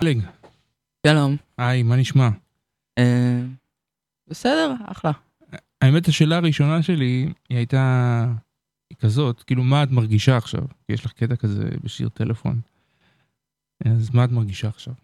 פלג, שלום. היי, מה נשמע? אה, בסדר, אחלה. האמת, השאלה הראשונה שלי, היא הייתה כזאת, כאילו, מה את מרגישה עכשיו? כי יש לך קטע כזה בשיר טלפון. אז מה את מרגישה עכשיו?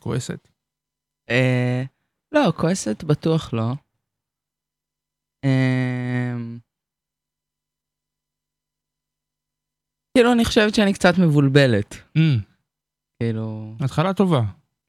כועסת? אה, לא, כועסת בטוח לא. אה, כאילו, אני חושבת שאני קצת מבולבלת. Mm, כאילו, התחלה טובה.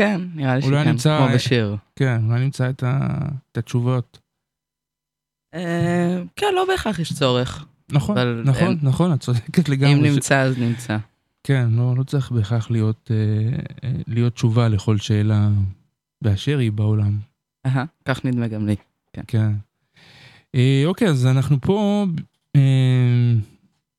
כן, נראה לי שכן, נמצא- כמו בשיר. כן, אולי נמצא את, ה... את התשובות. אה, כן, לא בהכרח יש צורך. נכון, אבל נכון, אין- נכון, את צודקת אם לגמרי. ש- נמצא, אז נמצא. כן, לא, לא צריך בהכרח להיות, אה, אה, להיות תשובה לכל שאלה באשר היא בעולם. אהה, כך נדמה גם לי. כן. אה, אוקיי, אז אנחנו פה אה,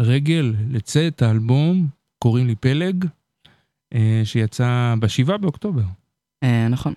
רגל לצאת האלבום, קוראים לי פלג, אה, שיצא בשבעה באוקטובר. אה, נכון,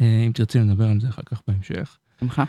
אה, אם תרצי נדבר על זה אחר כך בהמשך. שמחה.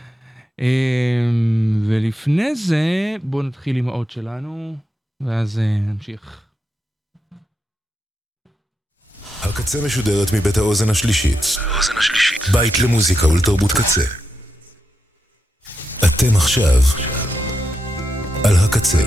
אה, ולפני זה, בואו נתחיל עם האות שלנו, ואז אה, נמשיך. הקצה משודרת מבית האוזן השלישית. בית למוזיקה ולתרבות קצה. אתם עכשיו על הקצה.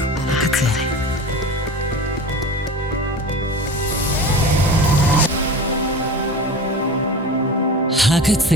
הקצה,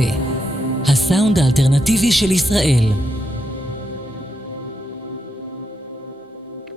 הסאונד האלטרנטיבי של ישראל.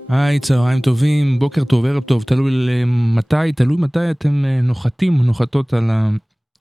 היי, צהריים טובים, בוקר טוב, ערב טוב, תלוי מתי, תלוי מתי אתם אה, נוחתים או נוחתות על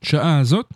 השעה הזאת.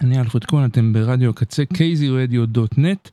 אני אלפרד כהן, אתם ברדיו הקצה, kzradio.net.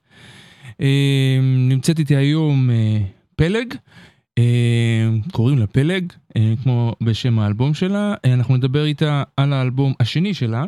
אה, נמצאת איתי היום אה, פלג, אה, קוראים לה פלג, כמו בשם האלבום שלה. אנחנו נדבר איתה על האלבום השני שלה.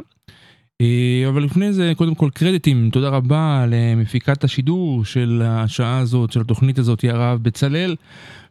אבל לפני זה, קודם כל קרדיטים, תודה רבה למפיקת השידור של השעה הזאת, של התוכנית הזאת, הרב בצלאל,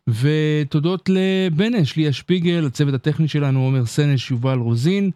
ותודות לבנש, ליה שפיגל, הצוות הטכני שלנו, עומר סנש, יובל רוזין.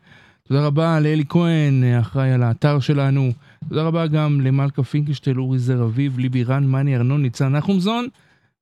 תודה רבה לאלי כהן, האחראי על האתר שלנו. תודה רבה גם למלכה פינקלשטיין, אורי זר אביב, ליבי רן, מני ארנון, ניצן נחומזון,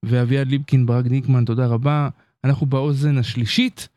ואביעד ליבקין, ברק ניקמן, תודה רבה. אנחנו באוזן השלישית.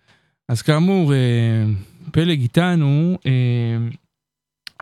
אז כאמור, אה, פלג איתנו. אה,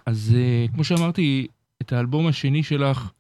אז uh, כמו שאמרתי, את האלבום השני שלך,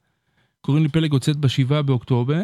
קוראים לי פלג הוצאת בשבעה באוקטובר.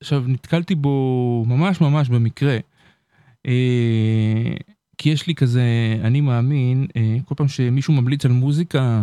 עכשיו, נתקלתי בו ממש ממש במקרה. כי יש לי כזה, אני מאמין, כל פעם שמישהו ממליץ על מוזיקה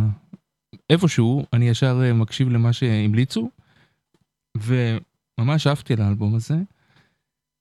איפשהו, אני ישר uh, מקשיב למה שהמליצו, וממש אהבתי על האלבום הזה.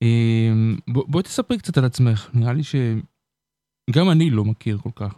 Uh, בוא, בואי תספרי קצת על עצמך, נראה לי שגם אני לא מכיר כל כך.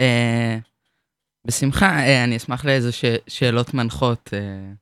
אה, בשמחה, אה, אני אשמח לאיזה ש- שאלות מנחות. אה.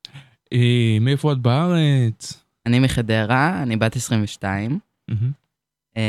אה, מאיפה את בארץ? אני מחדרה, אני בת 22. מהמם. אה,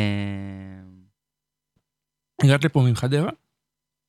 הגעת לפה מחדרה?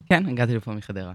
כן, הגעתי לפה מחדרה.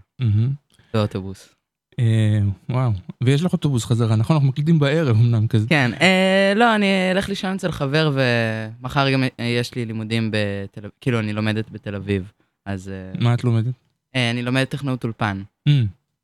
באוטובוס. אה, וואו, ויש לך אוטובוס חזרה, נכון? אנחנו מקליטים בערב אמנם כזה. כן, אה, לא, אני אלך לישון אצל חבר, ומחר גם יש לי לימודים בתל אביב, כאילו, אני לומדת בתל אביב. אז אה, מה את לומדת? אה, אני לומדת טכנאות אולפן, אה,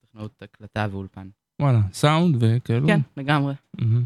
טכנאות הקלטה ואולפן. וואלה, סאונד וכאלו? כן, לגמרי. מהמם.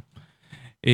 אה,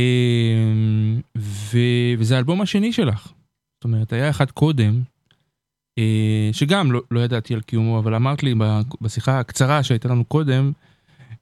ו- וזה האלבום השני שלך. זאת אומרת, היה אחד קודם, שגם לא, לא ידעתי על קיומו, אבל אמרת לי בשיחה הקצרה שהייתה לנו קודם,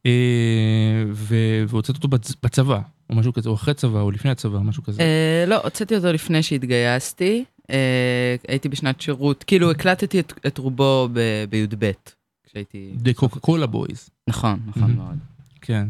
אה, והוצאת אותו בצ- בצבא, או משהו כזה, או אחרי צבא, או לפני הצבא, משהו כזה. אה, לא, הוצאתי אותו לפני שהתגייסתי. אה, הייתי בשנת שירות, כאילו הקלטתי את, את רובו בי"ב, כשהייתי... The קוקה קולה בויז. נכון, נכון. מאוד. כן.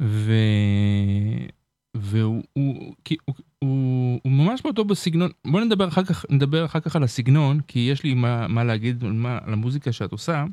ו... והוא הוא, הוא, הוא, ממש באותו בסגנון, בוא נדבר אחר כך, נדבר אחר כך על הסגנון, כי יש לי מה, מה להגיד על, מה, על המוזיקה שאת עושה.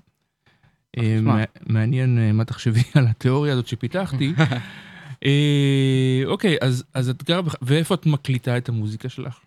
אה. מע- מעניין אה, מה תחשבי על התיאוריה הזאת שפיתחתי. אה, אוקיי, אז, אז את גרה, ואיפה את מקליטה את המוזיקה שלך?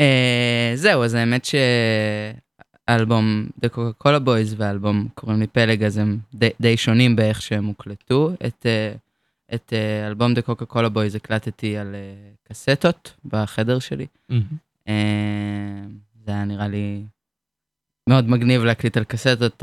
אה, זהו, אז האמת The Coca-Cola Boys והאלבום קוראים לי פלג, אז הם די, די שונים באיך שהם הוקלטו. את, אה, את אה, אלבום The Coca-Cola Boys הקלטתי על אה, קסטות בחדר שלי. אה, זה היה נראה לי מאוד מגניב להקליט על קסטות.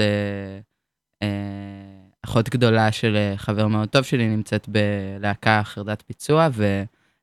אחות גדולה של חבר מאוד טוב שלי נמצאת בלהקה חרדת ביצוע,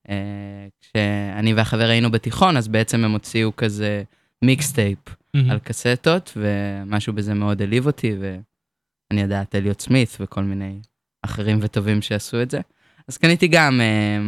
וכשאני והחבר היינו בתיכון, אז בעצם הם הוציאו כזה מיקסטייפ. על קסטות, ומשהו בזה מאוד העליב אותי, ואני יודעת אליוט סמית וכל מיני אחרים וטובים שעשו את זה. אז קניתי גם אה,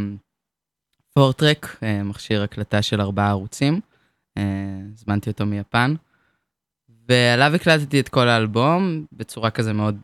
פורטרק, אה, מכשיר הקלטה של ארבעה ערוצים, אה, הזמנתי אותו מיפן, ועליו הקלטתי את כל האלבום בצורה כזה מאוד,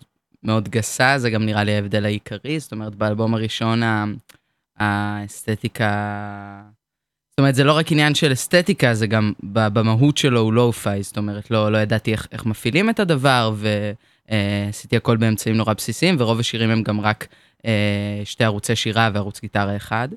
מאוד גסה, זה גם נראה לי ההבדל העיקרי, זאת אומרת באלבום הראשון האסתטיקה... זאת אומרת, זה לא רק עניין של אסתטיקה, זה גם במהות שלו הוא לואו-פיי, זאת אומרת, לא, לא ידעתי איך, איך מפעילים את הדבר, ועשיתי הכל באמצעים נורא בסיסיים, ורוב השירים הם גם רק אה, שתי ערוצי שירה וערוץ גיטרה אחד.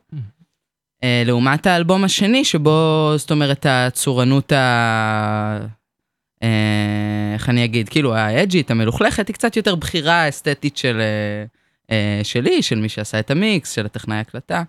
אה, לעומת האלבום השני, שבו, זאת אומרת, הצורנות ה... אה, איך אני אגיד, כאילו האג'ית, המלוכלכת, היא קצת יותר בחירה אסתטית של, אה, אה, שלי, של מי שעשה את המיקס, של הטכנאי הקלטה.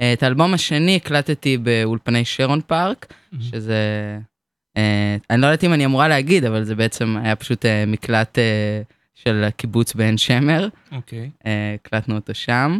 אה, את האלבום השני הקלטתי באולפני שרון פארק, מהמם. שזה... אה, אני לא יודעת אם אני אמורה להגיד, אבל זה בעצם היה פשוט אה, מקלט אה, של הקיבוץ בעין שמר. אוקיי. הקלטנו אותו שם.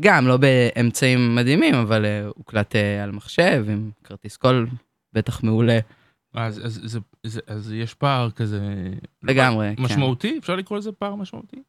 גם לא באמצעים מדהימים, אבל הוקלט על מחשב עם כרטיס קול בטח מעולה אז, אז, אז, אז, אז יש פער כזה... לגמרי. כן. משמעותי? אפשר לקרוא לזה פער משמעותי?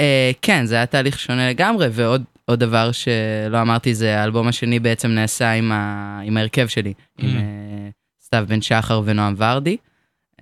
אה, כן, זה היה תהליך שונה לגמרי, ועוד עוד דבר שלא אמרתי זה האלבום השני בעצם נעשה עם, ה, עם ההרכב שלי, עם Mm. אה, סתיו בן שחר ונועם ורדי.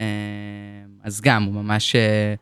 אה, אז גם, הוא ממש, אה,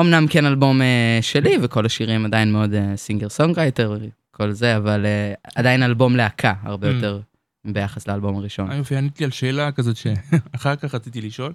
אמנם כן אלבום אה, שלי, וכל השירים עדיין מאוד singer songwriter, כל זה, אבל אה, עדיין אלבום להקה, הרבה Mm. יותר ביחס לאלבום הראשון. יופי, ענית לי על שאלה כזאת שאחר כך רציתי לשאול.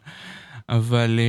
אבל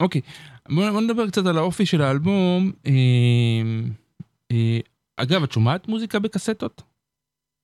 אוקיי, בוא, בוא נדבר קצת על האופי של האלבום. אגב, את שומעת מוזיקה בקסטות?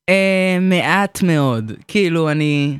אה, מעט מאוד. כאילו, אני...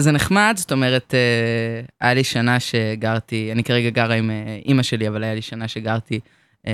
זה נחמד, זאת אומרת, אה, היה לי שנה שגרתי, אני כרגע גרה עם אה, אימא שלי, אבל היה לי שנה שגרתי אה,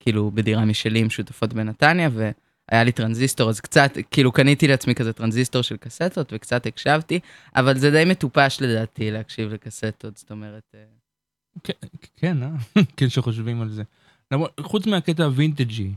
כאילו בדירה משלי עם שותפות בנתניה, והיה לי טרנזיסטור, אז קצת, כאילו קניתי לעצמי כזה טרנזיסטור של קסטות, וקצת הקשבתי, אבל זה די מטופש לדעתי להקשיב לקסטות, זאת אומרת... אה, כן, כן, אה? כן, שחושבים על זה. חוץ מהקטע הווינטג'י.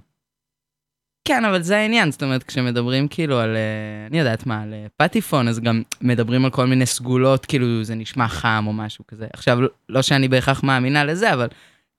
כן, אבל זה העניין, זאת אומרת, כשמדברים כאילו על, אה, אני יודעת מה, על אה, פטיפון, אז גם מדברים על כל מיני סגולות, כאילו זה נשמע חם או משהו כזה. עכשיו, לא שאני בהכרח מאמינה לזה, אבל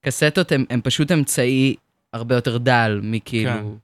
קסטות הם, הם פשוט אמצעי הרבה יותר דל מכאילו...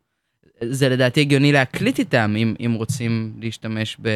זה לדעתי הגיוני להקליט איתם, אם, אם רוצים להשתמש ב...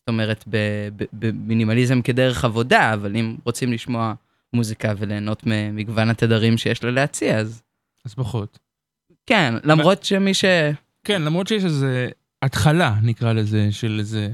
זאת אומרת, במינימליזם כדרך עבודה, אבל אם רוצים לשמוע מוזיקה וליהנות ממגוון התדרים שיש לה להציע, אז אז פחות. כן, למרות שמי ש... כן, למרות שיש איזה התחלה, נקרא לזה, של איזה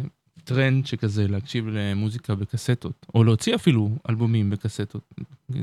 טרנד שכזה להקשיב למוזיקה בקסטות, או להוציא אפילו אלבומים בקסטות.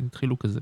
התחילו כזה.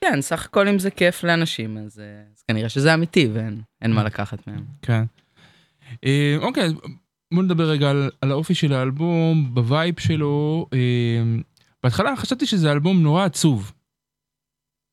כן, סך הכל אם זה כיף לאנשים, אז, אה, אז כנראה שזה אמיתי ואין אין מה לקחת מהם. כן. אה, אוקיי, בוא נדבר רגע על, על האופי של האלבום, ב vibe שלו. אה, בהתחלה חשבתי שזה אלבום נורא עצוב.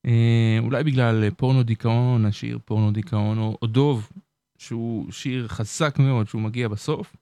אה, אולי בגלל פורנו דיכאון, השיר פורנו דיכאון, או, דוב, שהוא שיר חזק מאוד, שהוא מגיע בסוף.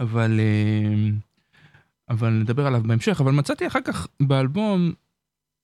אבל, אה, אבל נדבר עליו בהמשך. אבל מצאתי אחר כך באלבום,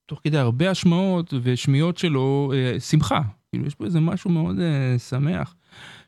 תוך כדי הרבה השמעות ושמיעות שלו, אה, שמחה. כאילו, יש פה איזה משהו מאוד אה, שמח.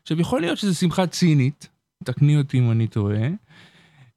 עכשיו, יכול להיות שזו שמחה צינית, תקני אותי אם אני טועה,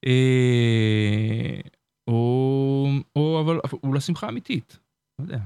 אה, או, או אבל אולי שמחה אמיתית, לא יודע.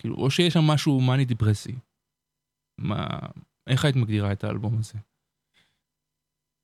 כאילו, או שיש שם משהו מאני דיפרסי. מה, איך היית מגדירה את האלבום הזה?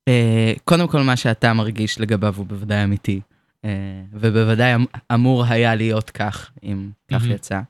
אה, קודם כל, מה שאתה מרגיש לגביו הוא בוודאי אמיתי, אה, ובוודאי אמ- אמור היה להיות כך, אם כך. יצא.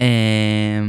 אה,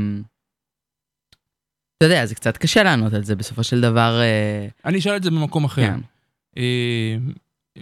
אתה יודע, זה קצת קשה לענות על זה, בסופו של דבר, אה, אני אשאל את זה במקום אחר. כן.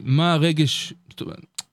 מה הרגש,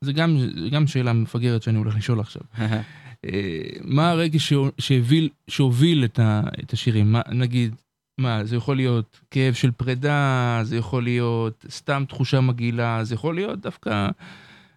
זה גם, זה גם שאלה מפגרת שאני הולך לשאול עכשיו. אה, מה הרגש שהו- שהוביל, שהוביל את, ה, את השירים? מה, נגיד, מה, זה יכול להיות כאב של פרידה, זה יכול להיות סתם תחושה מגעילה, זה יכול להיות דווקא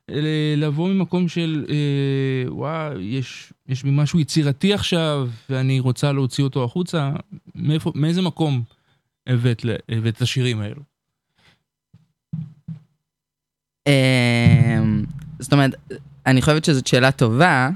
אה, לבוא ממקום של, אה, וואו, יש, יש משהו יצירתי עכשיו, ואני רוצה להוציא אותו החוצה. מאיפה, מאיזה מקום הבאת, הבאת את השירים האלו? אמ, זאת אומרת, אני חושבת שזאת שאלה טובה,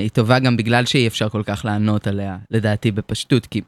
היא טובה גם בגלל שאי אפשר כל כך לענות עליה, לדעתי, בפשטות, כי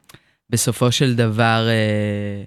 בסופו של דבר, אה,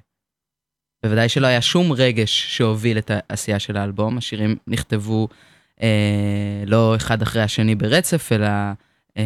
בוודאי שלא היה שום רגש שהוביל את העשייה של האלבום, השירים נכתבו אה, לא אחד אחרי השני ברצף, אלא אה,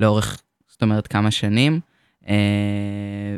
לאורך, זאת אומרת, כמה שנים. אה,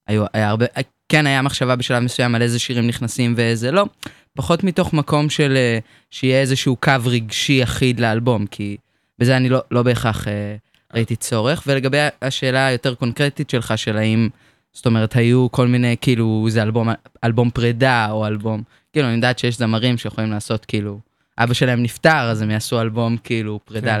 והיו, היה הרבה, כן היה מחשבה בשלב מסוים על איזה שירים נכנסים ואיזה לא, פחות מתוך מקום של אה, שיהיה איזשהו קו רגשי אחיד לאלבום, כי בזה אני לא, לא בהכרח אה, ראיתי צורך. ולגבי השאלה היותר קונקרטית שלך, של האם, זאת אומרת, היו כל מיני, כאילו, זה אלבום, אלבום פרידה או אלבום, כאילו, אני יודעת שיש זמרים שיכולים לעשות, כאילו, אבא שלהם נפטר, אז הם יעשו אלבום, כאילו, פרידה כן,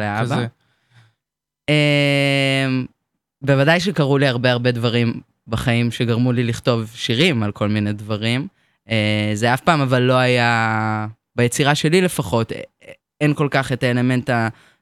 לאבא. כזה. אמ, בוודאי שקרו לי הרבה הרבה דברים בחיים שגרמו לי לכתוב שירים על כל מיני דברים. אה, זה אף פעם אבל לא היה, ביצירה שלי לפחות, אה, אין כל כך את האלמנט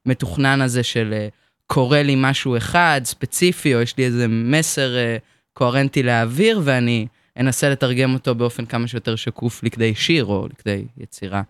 המתוכנן הזה של אה, קורה לי משהו אחד ספציפי, או יש לי איזה מסר אה, קוהרנטי להעביר, ואני אנסה לתרגם אותו באופן כמה שיותר שקוף לכדי שיר או לכדי יצירה,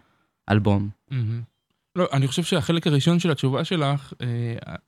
אלבום. מהמם. לא, אני חושב שהחלק הראשון של התשובה שלך אה,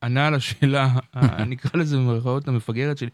ענה על השאלה, נקרא לזה במרכאות המפגרת שלי.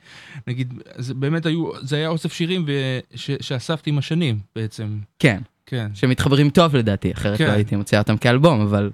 נגיד, זה באמת היו, זה היה אוסף שירים ו- ש- שאספתי עם השנים בעצם. כן, כן, שמתחברים טוב לדעתי, אחרת כן. לא הייתי מוציאה אותם כאלבום, אבל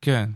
כן.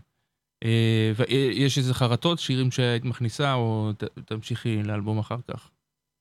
אה, ויש איזה חרטות, שירים שהיית מכניסה, או ת- תמשיכי לאלבום אחר כך?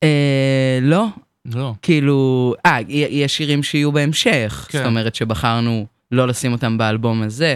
אה, לא, לא. כאילו, אה, יש שירים שיהיו בהמשך, כן. זאת אומרת שבחרנו לא לשים אותם באלבום הזה.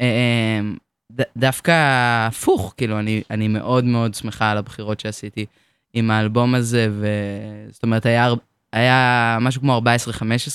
אה, ד- דווקא הפוך, כאילו, אני, אני מאוד מאוד שמחה על הבחירות שעשיתי עם האלבום הזה, וזאת אומרת, היה, היה משהו כמו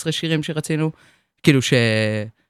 14-15 שירים שרצינו, כאילו ש,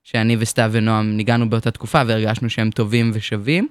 שאני וסתיו ונועם ניגענו באותה תקופה והרגשנו שהם טובים ושווים,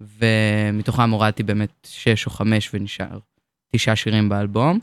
ומתוכם הורדתי באמת 6 או 5 ונשאר תשעה שירים באלבום.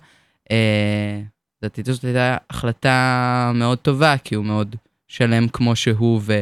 אה, לדעתי זאת הייתה החלטה מאוד טובה, כי הוא מאוד שלם כמו שהוא, ו,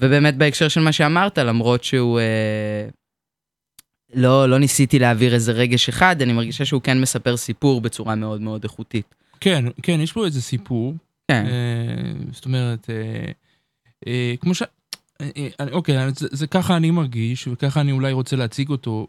ובאמת בהקשר של מה שאמרת, למרות שהוא... אה, לא, לא ניסיתי להעביר איזה רגש אחד, אני מרגישה שהוא כן מספר סיפור בצורה מאוד מאוד איכותית. כן, כן, יש פה איזה סיפור. כן, אה, זאת אומרת, אה, אה, כמו ש... אה, אה, אוקיי, זה, זה ככה אני מרגיש, וככה אני אולי רוצה להציג אותו.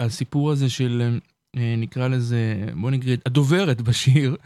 הסיפור הזה של, אה, נקרא לזה, בוא נגיד, הדוברת בשיר, אה,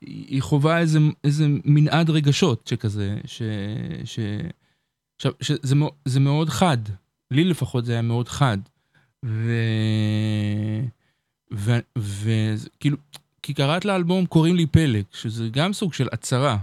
היא חווה איזה, איזה מנעד רגשות שכזה, ש... ש... עכשיו, שזה זה מאוד חד, לי לפחות זה היה מאוד חד. וכאילו, כי קראת לאלבום קוראים לי פלג, שזה גם סוג של הצהרה.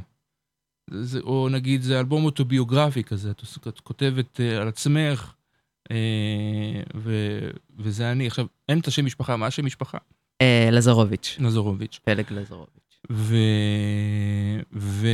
זה, או נגיד זה אלבום אוטוביוגרפי כזה, את את כותבת uh, על עצמך, uh, ו, וזה אני. עכשיו, אין את השם משפחה, מה השם משפחה? אה, לזרוביץ', נזרוביץ'. פלג לזרוביץ'. ו... ו...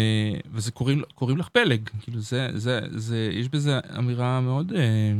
וזה קוראים, קוראים לך פלג, כאילו זה, זה, זה, יש בזה אמירה מאוד אה,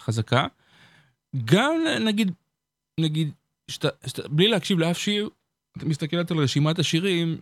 חזקה. גם נגיד, נגיד, שאתה, שאתה, בלי להקשיב לאף שיר, אתה מסתכלת על רשימת השירים,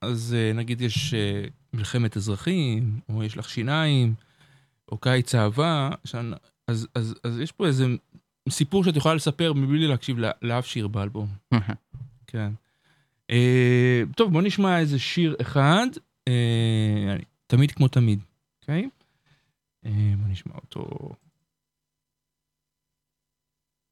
אז אה, נגיד יש אה, מלחמת אזרחים, או יש לך שיניים, או קיץ אהבה, שאני, אז, אז, אז יש פה איזה סיפור שאת יכולה לספר מבלי להקשיב לא, לאף שיר באלבום. כן. אה, טוב, בוא נשמע איזה שיר אחד, אה, תמיד כמו תמיד, אוקיי? אה, בוא נשמע אותו.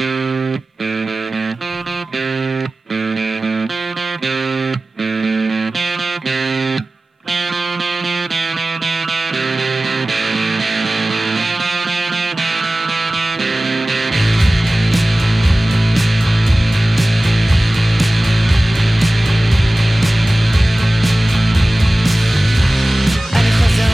אני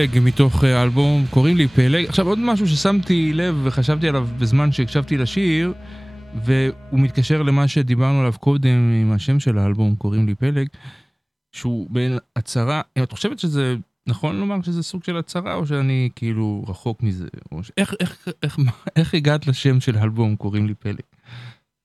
פלג מתוך אה, האלבום, קוראים לי פלג. עכשיו עוד משהו ששמתי לב וחשבתי עליו בזמן שהקשבתי לשיר, והוא מתקשר למה שדיברנו עליו קודם עם השם של האלבום, קוראים לי פלג, שהוא בין הצהרה, את חושבת שזה נכון לומר שזה סוג של הצהרה, או שאני כאילו רחוק מזה? ש... איך, איך, איך, איך, איך הגעת לשם של האלבום, קוראים לי פלג?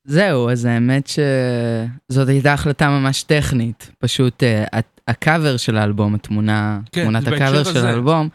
זהו, אז האמת שזאת הייתה החלטה ממש טכנית. פשוט uh, הקאבר של האלבום, התמונה, כן, תמונת הקאבר של הזה. האלבום,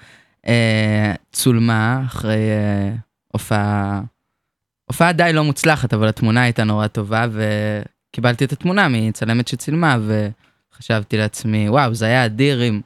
uh, צולמה אחרי uh, הופעה, הופעה די לא מוצלחת, אבל התמונה הייתה נורא טובה, וקיבלתי את התמונה מצלמת שצילמה, וחשבתי לעצמי, וואו, זה היה אדיר אם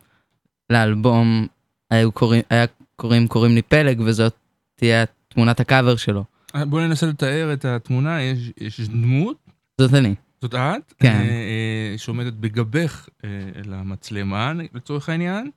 לאלבום היו קוראים, היה קוראים, קוראים לי פלג, וזאת תהיה תמונת הקאבר שלו. בוא ננסה לתאר את התמונה, יש, יש דמות, זאת אני. זאת את, כן. אה, אה, שעומדת בגבך אה, למצלמה לצורך העניין,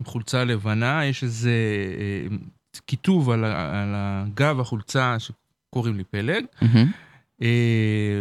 עם חולצה לבנה, יש איזה אה, כיתוב על, על הגב החולצה שקוראים לי פלג. אה,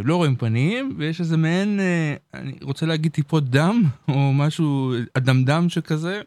לא רואים פנים, ויש איזה מעין, אה, אני רוצה להגיד טיפות דם, או משהו, אדמדם שכזה.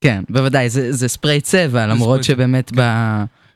כן, בוודאי, זה, זה ספרי צבע, למרות ספרי- שבאמת ב,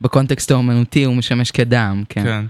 בקונטקסט האומנותי הוא משמש כדם, כן. כן.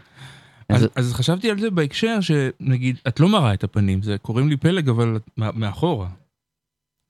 אז- אז, אז חשבתי על זה בהקשר שנגיד, את לא מראה את הפנים, זה קוראים לי פלג, אבל מה- מאחורה.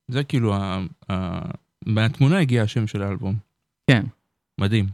זה כאילו, ה, ה, מהתמונה הגיע השם של האלבום. כן. מדהים.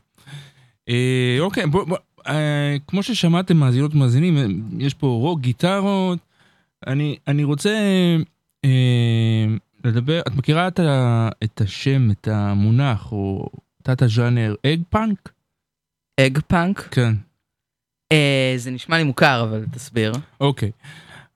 אה, אוקיי, בוא, בוא, אה, כמו ששמעתם מאזינות ומאזינים, אה, יש פה רוק, גיטרות. אני, אני רוצה אה, לדבר, את מכירה את, ה, את השם, את המונח, או תת הז'אנר egg punk? egg punk? כן. אה, זה נשמע לי מוכר, אבל תסביר. אוקיי.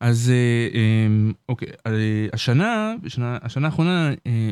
אז אה, אה, אוקיי, אה, השנה, בשנה, השנה האחרונה אה,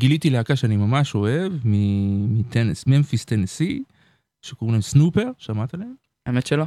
גיליתי להקה שאני ממש אוהב, מטנס, ממפיס טנסי, שקוראים להם Snooper, שמעת עליהם? האמת שלא.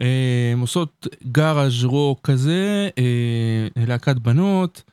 אה, הם עושות garage rock כזה, אה, להקת בנות, אה,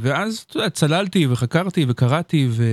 ואז אתה יודע, צללתי וחקרתי וקראתי, ו,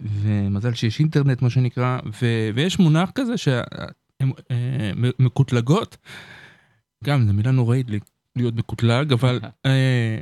ומזל שיש אינטרנט מה שנקרא, ו, ויש מונח כזה שהן אה, מקוטלגות, גם זו מילה נוראית להיות מקוטלג, אבל אה,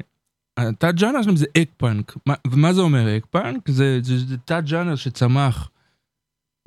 התת ג'אנר שלהם זה egg punk, מה- ומה זה אומר egg punk? זה, תת ג'אנר שצמח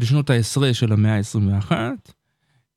בשנות העשרה של המאה ה-21.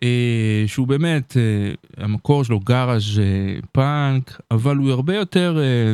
אה, שהוא באמת, אה, המקור שלו garage אה, פאנק, אבל הוא הרבה יותר, אה,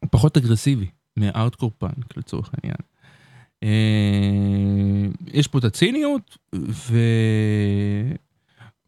הוא פחות אגרסיבי מ hardcore punk לצורך העניין. אה, יש פה את הציניות,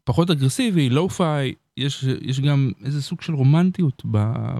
ופחות אגרסיבי, lo-fi, יש, יש גם איזה סוג של רומנטיות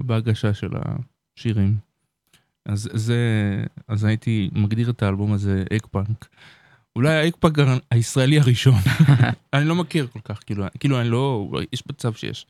בהגשה של השירים. אז זה, אז הייתי מגדיר את האלבום הזה egg punk. אולי ה egg punk הישראלי הראשון. אני לא מכיר כל כך, כאילו, כאילו אני לא, יש מצב שיש.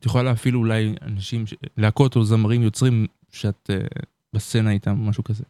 את יכולה להפעיל אולי אנשים, להקות או זמרים יוצרים שאת uh, בסצנה איתם, משהו כזה.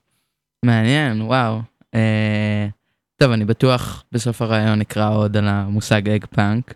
מעניין, וואו. אה, טוב, אני בטוח בסוף הריאיון נקרא עוד על המושג egg punk.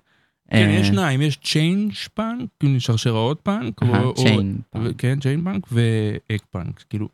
כן, אה, יש שניים, יש chain punk, כאילו שרשראות פאנק, או- chain punk. כן, chain punk ו egg punk, כאילו,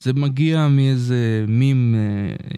זה מגיע מאיזה מים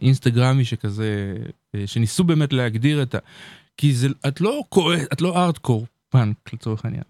אינסטגרמי שכזה, שניסו באמת להגדיר את ה... כי זה, את לא כועס, את לא ארטקור פאנק לצורך העניין.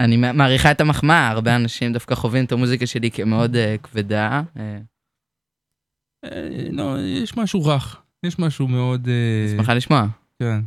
אני מע- מעריכה את המחמאה, הרבה אנשים דווקא חווים את המוזיקה שלי כמאוד אה, כבדה. אה, אה, לא, יש משהו רך, יש משהו מאוד... שמחה לשמוע. כן.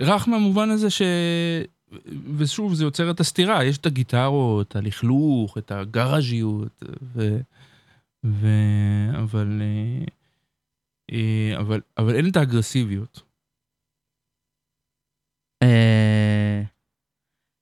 רך מהמובן הזה ש... ושוב, זה יוצר את הסתירה, יש את הגיטרות, הלכלוך, את הגראז'יות, ו... ו... אבל... אבל, אבל אין את האגרסיביות.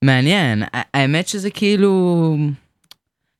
מעניין, האמת שזה כאילו...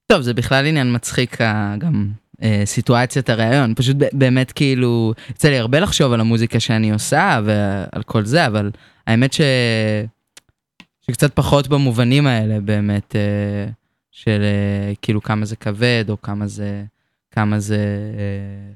טוב, זה בכלל עניין מצחיק גם אה, סיטואציית הראיון, פשוט באמת כאילו, יצא לי הרבה לחשוב על המוזיקה שאני עושה ועל כל זה, אבל האמת ש... שקצת פחות במובנים האלה באמת, אה, של אה, כאילו כמה זה כבד או כמה זה, כמה זה אה,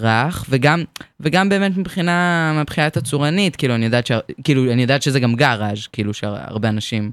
רך, וגם, וגם באמת מבחינה, מבחינת הצורנית, כאילו אני יודעת, ש, כאילו אני יודעת שזה גם גאראז', כאילו שהרבה אנשים,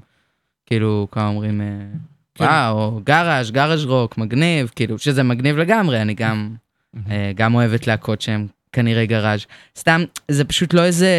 כאילו כמה אומרים, אה, כן. וואו, גאראז', גאראז' רוק, מגניב, כאילו שזה מגניב לגמרי, אני גם, אה, גם אוהבת להקות שהן כנראה גראז'. סתם, זה פשוט לא איזה...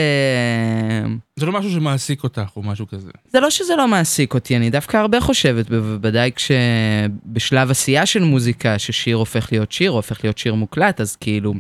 זה לא משהו שמעסיק אותך או משהו כזה. זה לא שזה לא מעסיק אותי, אני דווקא הרבה חושבת, בוודאי כשבשלב עשייה של מוזיקה, ששיר הופך להיות שיר, הופך להיות שיר מוקלט, אז כאילו,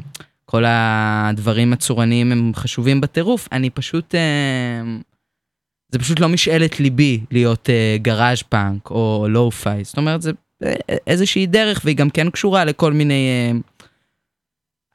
כל הדברים הצורניים הם חשובים בטירוף, אני פשוט... אה, זה פשוט לא משאלת ליבי להיות אה, גראז' פאנק או לואו-פיי, זאת אומרת, זה אה, איזושהי דרך, והיא גם כן קשורה לכל מיני אה,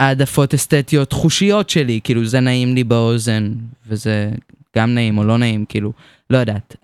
העדפות אסתטיות חושיות שלי, כאילו זה נעים לי באוזן, וזה גם נעים או לא נעים, כאילו, לא יודעת,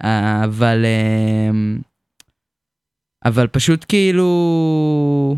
אבל... אה, אבל פשוט כאילו...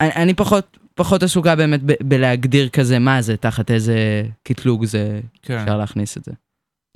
אני, אני פחות, פחות עסוקה באמת ב- בלהגדיר כזה מה זה, תחת איזה קטלוג זה, כן. אפשר להכניס את זה.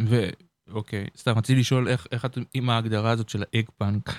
ואוקיי, סתם רציתי לשאול איך, איך את עם ההגדרה הזאת של האג פאנק,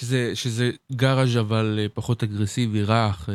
שזה, שזה גאראז' אבל אה, פחות אגרסיבי, רך, אה,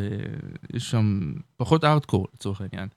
יש שם פחות ארטקור לצורך העניין.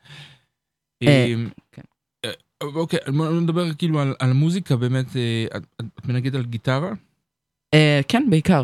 אה, אמ, כן. אוקיי, בוא נדבר כאילו על, על מוזיקה באמת, את, את מנגנת על גיטרה? כן, בעיקר.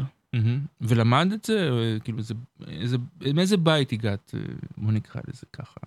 ולמדת את זה? כאילו, זה, איזה, מאיזה בית הגעת? בוא נקרא לזה ככה.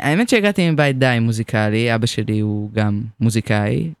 האמת שהגעתי מבית די מוזיקלי, אבא שלי הוא גם מוזיקאי.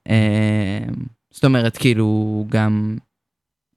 זאת אומרת, כאילו, גם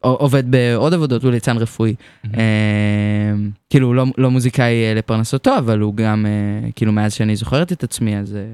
עובד בעוד עבודות, הוא ליצן רפואי. אה, כאילו, לא, לא מוזיקאי אה, לפרנסתו, אבל הוא גם, אה, כאילו, מאז שאני זוכרת את עצמי, אז אה,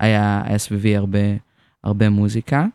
היה, סביבי הרבה, הרבה מוזיקה.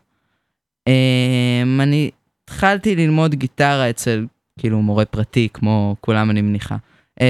אה, אני התחלתי ללמוד גיטרה אצל, כאילו, מורה פרטי, כמו כולם, אני מניחה.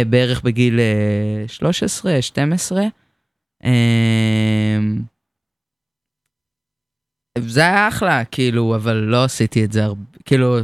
בערך בגיל אה, 13, 12. אה, זה היה אחלה, כאילו, אבל לא עשיתי את זה הרבה, כאילו,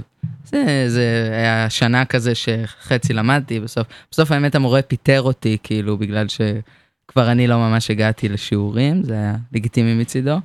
זה, זה היה שנה כזה שחצי למדתי, בסוף, בסוף האמת המורה פיטר אותי, כאילו, בגלל שכבר אני לא ממש הגעתי לשיעורים, זה היה לגיטימי מצידו.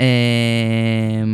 אה,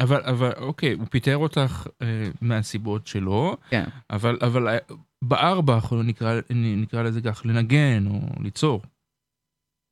אבל, אבל אוקיי, הוא פיטר אותך אה, מהסיבות שלו, כן. אבל, אבל אה, בער בך, נקרא, נקרא לזה כך, לנגן או ליצור.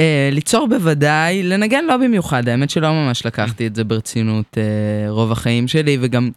Uh, ליצור בוודאי, לנגן לא במיוחד, האמת שלא ממש לקחתי את זה ברצינות uh, רוב החיים שלי, וגם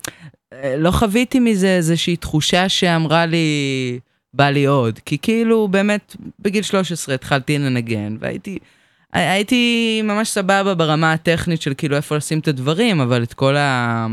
לא חוויתי מזה איזושהי תחושה שאמרה לי, בא לי עוד, כי כאילו באמת בגיל 13 התחלתי לנגן, והייתי הייתי ממש סבבה ברמה הטכנית של כאילו איפה לשים את הדברים, אבל את כל, ה,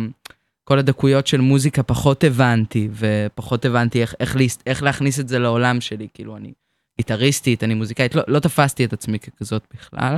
כל הדקויות של מוזיקה פחות הבנתי, ופחות הבנתי איך, איך, להס- איך להכניס את זה לעולם שלי, כאילו אני... גיטריסטית, אני מוזיקאית, לא, לא תפסתי את עצמי ככזאת בכלל.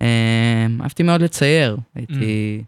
אה, אהבתי מאוד לצייר, הייתי אה,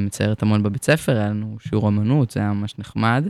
מציירת המון בבית ספר, היה לנו שיעור אמנות, זה היה ממש נחמד.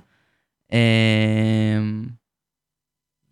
אה,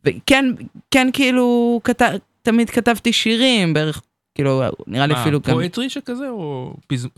וכן, כן, כאילו, כת... תמיד כתבתי שירים, בערך, כאילו, נראה לי מה, אפילו גם... פואטרי שכזה, או פז...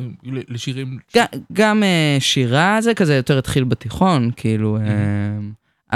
לשירים? גם, גם אה, שירה זה כזה יותר התחיל בתיכון, כאילו, אה,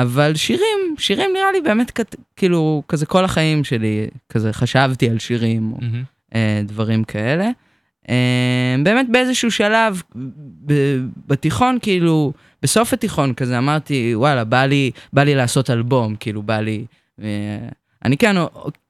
אבל שירים, שירים נראה לי באמת, כת- כאילו, כזה כל החיים שלי, כזה חשבתי על שירים, או. אה, דברים כאלה. אה, באמת באיזשהו שלב בתיכון, כאילו, בסוף התיכון כזה אמרתי, וואלה, בא לי, בא לי לעשות אלבום, כאילו, בא לי... אה, אני כן,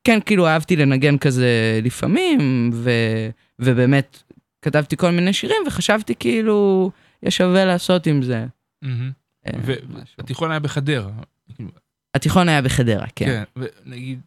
כן, כאילו, אהבתי לנגן כזה לפעמים, ו, ובאמת כתבתי כל מיני שירים, וחשבתי כאילו, יש שווה לעשות עם זה. אה. והתיכון היה בחדרה. התיכון היה בחדרה, כן. כן. ונגיד,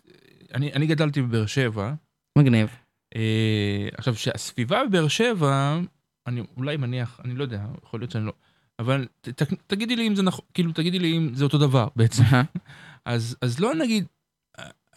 אני, אני גדלתי בבאר שבע, מגניב. אה, עכשיו שהסביבה בבאר שבע, אני אולי מניח, אני לא יודע, יכול להיות שאני לא, אבל ת, ת, תגידי לי אם זה נכון, כאילו תגידי לי אם זה אותו דבר בעצם. אז, אז לא נגיד,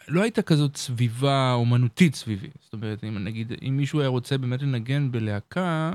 לא הייתה כזאת סביבה אומנותית סביבי. זאת אומרת, אם נגיד, אם מישהו היה רוצה באמת לנגן בלהקה,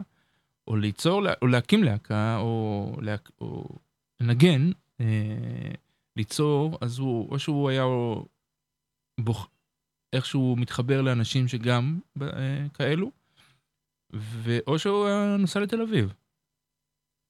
או ליצור, או להקים להקה, או, להק, או לנגן, אה, ליצור, אז הוא, או שהוא היה בוח, איכשהו מתחבר לאנשים שגם אה, כאלו, ואו שהוא היה נוסע לתל אביב.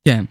כן.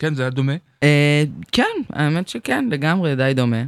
כן, זה היה דומה. אה, כן, האמת שכן, לגמרי, די דומה.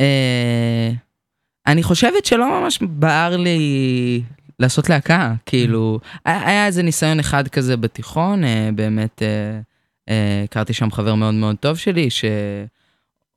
אה, אני חושבת שלא ממש בער לי לעשות להקה, כאילו, היה היה איזה ניסיון אחד כזה בתיכון, אה, באמת אה, אה, הכרתי שם חבר מאוד מאוד טוב שלי,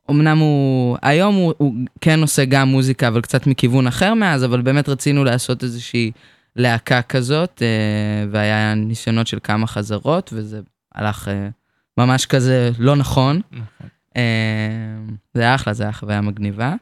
שאומנם הוא, היום הוא, הוא כן עושה גם מוזיקה, אבל קצת מכיוון אחר מאז, אבל באמת רצינו לעשות איזושהי להקה כזאת, אה, והיה ניסיונות של כמה חזרות, וזה הלך אה, ממש כזה לא נכון. נכון. אה, זה היה אחלה, זה היה חוויה מגניבה.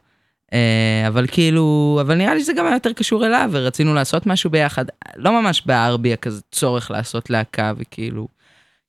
אה, אבל כאילו, אבל נראה לי שזה גם היה יותר קשור אליו, ורצינו לעשות משהו ביחד. לא ממש בער בי כזה צורך לעשות להקה, וכאילו...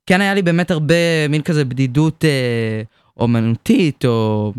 כן היה לי באמת הרבה מין כזה בדידות אה, אומנותית, או...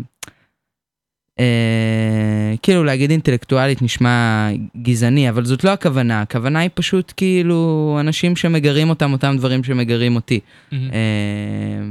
אה, כאילו להגיד אינטלקטואלית נשמע גזעני, אבל זאת לא הכוונה, הכוונה היא פשוט כאילו אנשים שמגרים אותם, אותם דברים שמגרים אותי. מהמם. אה,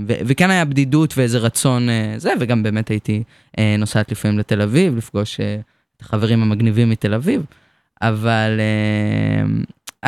ו- וכן היה בדידות ואיזה רצון אה, זה, וגם באמת הייתי אה, נוסעת לפעמים לתל אביב, לפגוש אה, את החברים המגניבים מתל אביב, אבל, אה,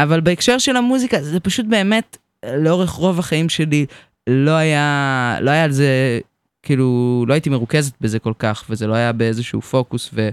אבל בהקשר של המוזיקה, זה פשוט באמת, לאורך רוב החיים שלי, לא היה, לא היה על זה, כאילו, לא הייתי מרוכזת בזה כל כך, וזה לא היה באיזשהו פוקוס, ו...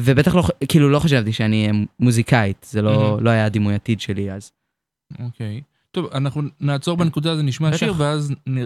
ובטח לא, כאילו לא חשבתי שאני אהיה מוזיקאית, זה לא, מהמם. לא היה הדימוי עתיד שלי אז. אוקיי. טוב, אנחנו נעצור בנקודה הזו, נשמע. שיר, ואז נ-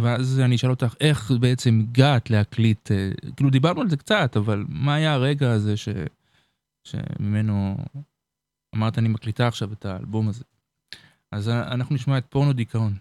ואז אני אשאל אותך, איך בעצם הגעת להקליט, אה, כאילו דיברנו על זה קצת, אבל מה היה הרגע הזה ש... שממנו אמרת, אני מקליטה עכשיו את האלבום הזה. אז אנחנו נשמע את פורנו דיכאון.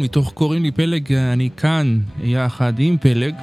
מתוך קוראים לי פלג, אני כאן יחד עם פלג.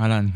אהלן.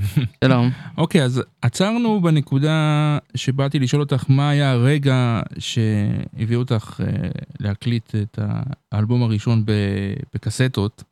שלום. אוקיי, אז עצרנו בנקודה שבאתי לשאול אותך מה היה הרגע שהביא אותך אה, להקליט את האלבום הראשון בקסטות,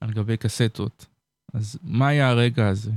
על גבי קסטות. אז מה היה הרגע הזה?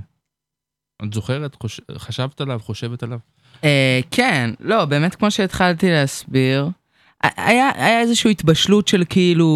את זוכרת? חוש... חשבת עליו? חושבת עליו? אה, כן, לא, באמת כמו שהתחלתי להסביר, היה, היה איזושהי התבשלות של כאילו,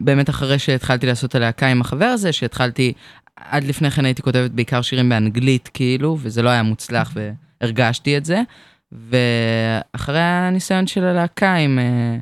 באמת אחרי שהתחלתי לעשות את הלהקה עם החבר הזה, שהתחלתי, עד לפני כן הייתי כותבת בעיקר שירים באנגלית כאילו, וזה לא היה מוצלח והרגשתי את זה. ואחרי הניסיון של הלהקה עם, אה,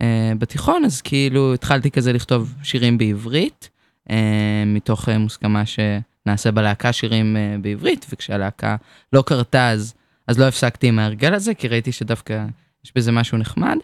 אה, בתיכון, אז כאילו התחלתי כזה לכתוב שירים בעברית, אה, מתוך אה, מוסכמה שנעשה בלהקה שירים אה, בעברית, וכשהלהקה לא קרתה אז, אז לא הפסקתי עם ההרגל הזה, כי ראיתי שדווקא יש בזה משהו נחמד.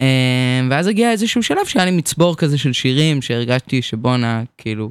אה, ואז הגיע איזשהו שלב שהיה לי מצבור כזה של שירים שהרגשתי שבואנה, כאילו,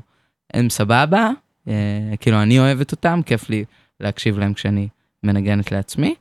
הם סבבה, אה, כאילו אני אוהבת אותם, כיף לי להקשיב להם כשאני מנגנת לעצמי.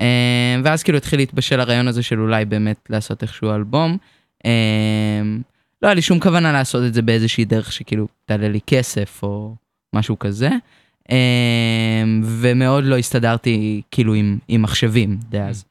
אה, ואז כאילו התחיל להתבשל הרעיון הזה של אולי באמת לעשות איכשהו אלבום. אה, לא היה לי שום כוונה לעשות את זה באיזושהי דרך שכאילו תעלה לי כסף או משהו כזה. ומאוד לא הסתדרתי כאילו עם, עם מחשבים דאז.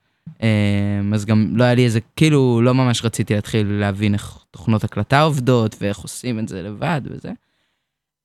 אמ, אז גם לא היה לי איזה, כאילו לא ממש רציתי להתחיל להבין איך תוכנות הקלטה עובדות ואיך עושים את זה לבד וזה.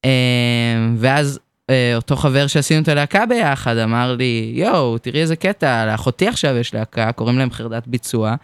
אמ, ואז אה, אותו חבר שעשינו את הלהקה ביחד אמר לי, יואו, תראי איזה קטע, לאחותי עכשיו יש להקה, קוראים להם חרדת ביצוע,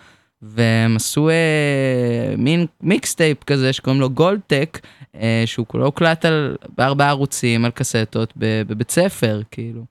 והם עשו אה, מין mixtape כזה שקוראים לו גולדטק, אה, שהוא כולו הוקלט על, בארבעה ערוצים, על קסטות, בבית ספר, כאילו.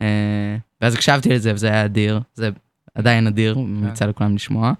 אה, ואז הקשבתי לזה וזה היה אדיר, זה עדיין אדיר, ממליצה לכולם לשמוע.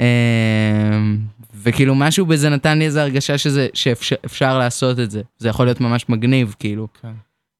אמ, וכאילו משהו בזה נתן לי איזה הרגשה שזה, שאפשר לעשות את זה. זה יכול להיות ממש מגניב, כאילו. כן.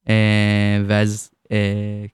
אה, ואז אה,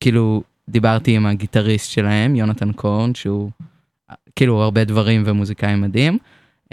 כאילו דיברתי עם הגיטריסט שלהם, יונתן קורן, שהוא כאילו הרבה דברים ומוזיקאי מדהים.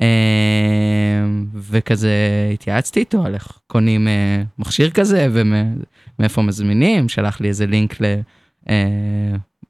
אה, וכזה התייעצתי איתו על איך קונים אה, מכשיר כזה ומאיפה מזמינים, שלח לי איזה לינק ל...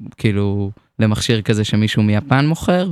אה, כאילו למכשיר כזה שמישהו מיפן מוכר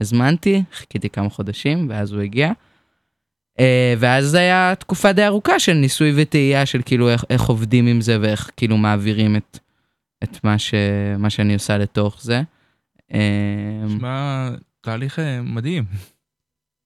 והזמנתי, חיכיתי כמה חודשים ואז הוא הגיע. אה, ואז זה היה תקופה די ארוכה של ניסוי וטעייה של כאילו איך, איך עובדים עם זה ואיך כאילו מעבירים את, את מה, ש, מה שאני עושה לתוך זה. אה, נשמע תהליך אה, מדהים.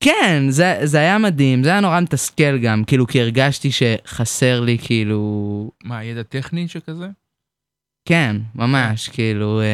כן, זה, זה היה מדהים, זה היה נורא מתסכל גם, כאילו כי הרגשתי שחסר לי כאילו מה, ידע טכני שכזה? כן, ממש, כאילו, אה,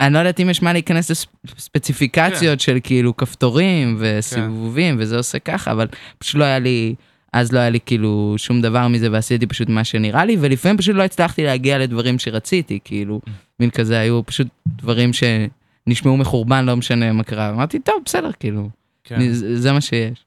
אני לא יודעת אם יש מה להיכנס לספציפיקציות של כאילו כפתורים וסיבובים וזה עושה ככה, אבל פשוט לא היה לי, אז לא היה לי כאילו שום דבר מזה ועשיתי פשוט מה שנראה לי, ולפעמים פשוט לא הצלחתי להגיע לדברים שרציתי, כאילו, מין כזה, היו פשוט דברים שנשמעו מחורבן, לא משנה מה קרה, אמרתי, טוב, בסדר, כאילו, כן. זה זה מה שיש.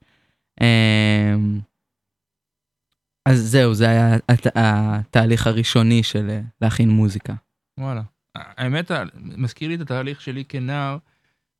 אז זהו, זה היה הת- התהליך הראשוני של אה, להכין מוזיקה. וואלה. האמת, מזכיר לי את התהליך שלי כנער,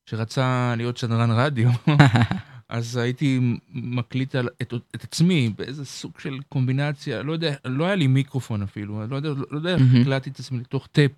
שרצה להיות שדרן רדיו, אז הייתי מקליט על, את, את עצמי באיזה סוג של קומבינציה, לא יודע, לא היה לי מיקרופון אפילו, לא יודע, לא יודע איך מהמם. הקלטתי את עצמי לתוך טאפ.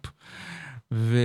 ו...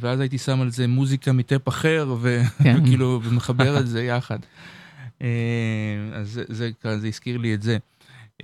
ואז הייתי שם על זה מוזיקה מטאפ אחר, ו... כן. וכאילו, ומחבר את זה יחד. אה, אז זה, זה, זה הזכיר לי את זה.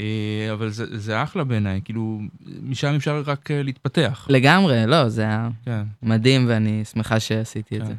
אה, אבל זה, זה אחלה בעיניי, כאילו, משם אפשר רק אה, להתפתח. לגמרי, לא, זה היה כן. מדהים ואני שמחה שעשיתי את כן. זה.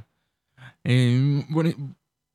אה, בוא נ...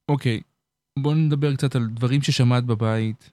אוקיי, בוא נדבר קצת על דברים ששמעת בבית.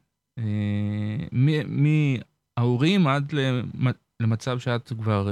מההורים עד למ- למצב שאת כבר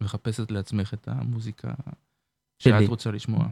מחפשת לעצמך את המוזיקה שלי. שאת רוצה לשמוע.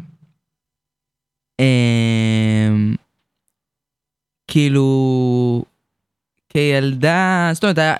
אמ, כאילו, כילדה, זאת אומרת, היה,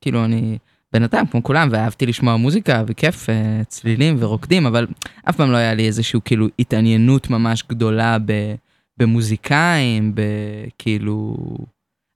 כאילו אני בן אדם כמו כולם ואהבתי לשמוע מוזיקה וכיף, אה, צלילים ורוקדים, אבל אף פעם לא היה לי איזשהו כאילו התעניינות ממש גדולה ב, במוזיקאים, בכאילו,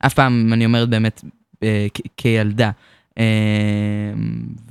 אף פעם אני אומרת באמת אה, כ- כילדה. אמ,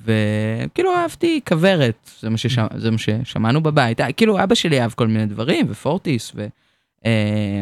וכאילו אהבתי כוורת, זה מה, ששמע, זה מה ששמענו בבית, אה, כאילו אבא שלי אהב כל מיני דברים ופורטיס, ו,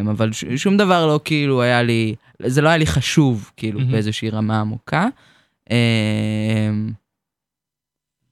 אבל ש, שום דבר לא כאילו היה לי, זה לא היה לי חשוב כאילו מהמם. באיזושהי רמה עמוקה. אמ,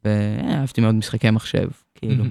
ואהבתי מאוד משחקי מחשב, כאילו.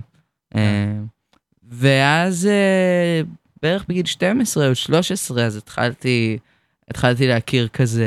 אמ, ואז אה, בערך בגיל 12 או 13, אז התחלתי, התחלתי להכיר כזה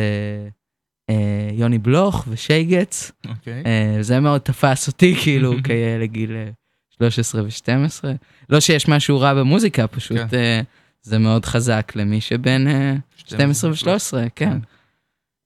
אה, יוני בלוך ושייגץ. אוקיי. אה, זה מאוד תפס אותי כאילו כילד גיל אה, 13 ו-12. לא שיש משהו רע במוזיקה, פשוט כן. אה, זה מאוד חזק למי שבין אה, 12 ו-13, כן.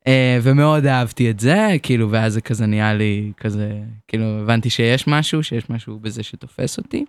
אה, ומאוד אהבתי את זה, כאילו, ואז זה כזה נהיה לי כזה, כאילו, הבנתי שיש משהו, שיש משהו בזה שתופס אותי.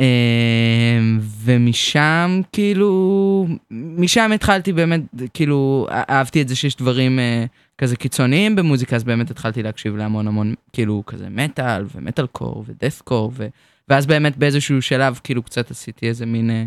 אה, ומשם, כאילו, משם התחלתי באמת, כאילו, אהבתי את זה שיש דברים אה, כזה קיצוניים במוזיקה, אז באמת התחלתי להקשיב להמון המון, כאילו, כזה מטאל ומטאל קור ודף קור, ו... ואז באמת באיזשהו שלב, כאילו, קצת עשיתי איזה מין... אה,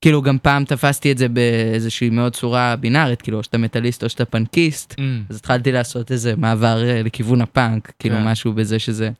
כאילו, גם פעם תפסתי את זה באיזושהי מאוד צורה בינארית, כאילו, או שאתה מטאליסט או שאתה פנקיסט, אמ, אז התחלתי לעשות איזה מעבר אה, לכיוון הפאנק, כאילו, כן. משהו בזה שזה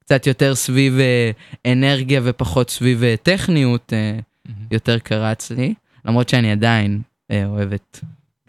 קצת יותר סביב אה, אנרגיה ופחות סביב טכניות, אמ, יותר קרץ לי, למרות שאני עדיין אוהבת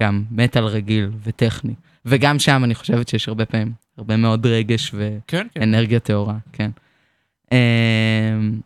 גם מטאל רגיל וטכני, וגם שם אני חושבת שיש הרבה פעמים, הרבה מאוד רגש ו... כן, כן. טהורה, כן. אמ,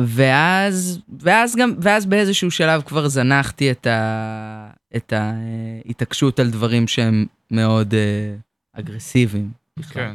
ואז, ואז גם, ואז באיזשהו שלב כבר זנחתי את, ה, את ההתעקשות על דברים שהם מאוד אה, אגרסיביים. בכלל. כן.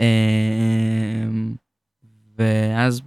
אמ, ואז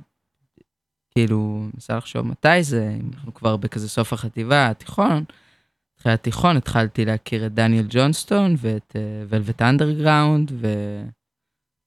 כאילו, ניסה לחשוב מתי זה, אם אנחנו כבר בכזה סוף החטיבה, התיכון. אחרי התיכון התחלתי להכיר את דניאל ג'ונסטון ואת ולווט אנדרגראונד ו...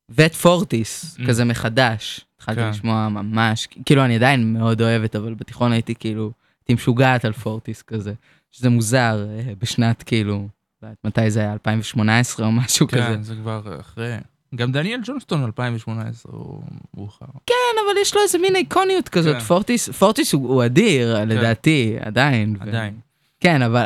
ואת פורטיס, Mm. כזה מחדש. התחלתי כן. לשמוע ממש, כאילו אני עדיין מאוד אוהבת, אבל בתיכון הייתי כאילו, הייתי משוגעת על פורטיס כזה, שזה מוזר אה, בשנת כאילו, לא מתי זה היה, 2018 או משהו כזה. כן, זה כבר אחרי. גם דניאל ג'ונסטון 2018 הוא מאוחר. כן, אבל יש לו איזה מין איקוניות כזאת, כן. פורטיס, פורטיס הוא, הוא אדיר, לדעתי, עדיין. ו- עדיין. כן, אבל,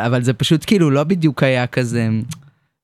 אבל זה פשוט כאילו לא בדיוק היה כזה,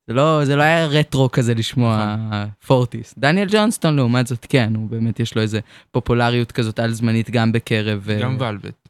זה לא, זה לא היה רטרו כזה לשמוע נכון. פורטיס. דניאל ג'ונסטון לעומת זאת, כן, הוא באמת יש לו איזה פופולריות כזאת על זמנית גם בקרב... אה, גם ולווט.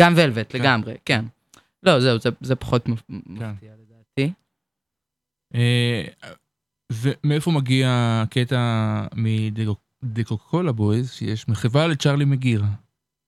גם ולווט, כן. לגמרי, כן. לא, זהו, זה, זה פחות מפ- מפתיע לדעתי. אה, ומאיפה מגיע הקטע מדקוקולה בויז, שיש מחווה לצ'רלי מגירה.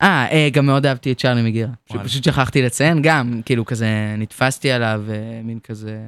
אה, אה, גם מאוד אהבתי את צ'רלי מגירה. שפשוט שכחתי לציין, גם, כאילו כזה, נתפסתי עליו, אה, מין כזה...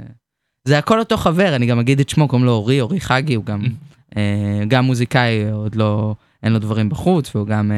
זה הכל אותו חבר, אני גם אגיד את שמו, קוראים לו אורי, אורי חגי, הוא גם, אה, גם מוזיקאי, עוד לא, אין לו דברים בחוץ, והוא גם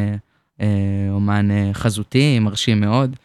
אומן חזותי, מרשים מאוד.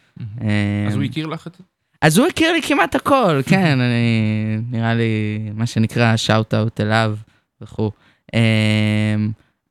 אז הוא הכיר לך את זה? אז הוא הכיר לי כמעט הכל, כן, אני, נראה לי, מה שנקרא, שאוט אאוט אליו וכו'.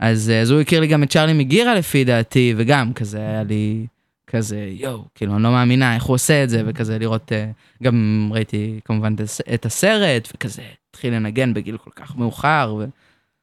אז, אז הוא הכיר לי גם את צ'רלי מגירה לפי דעתי, וגם כזה היה לי כזה, יואו, כאילו, אני לא מאמינה איך הוא עושה את זה, וכזה לראות, אה, גם ראיתי כמובן את הס- את הסרט, וכזה התחיל לנגן בגיל כל כך מאוחר, ו...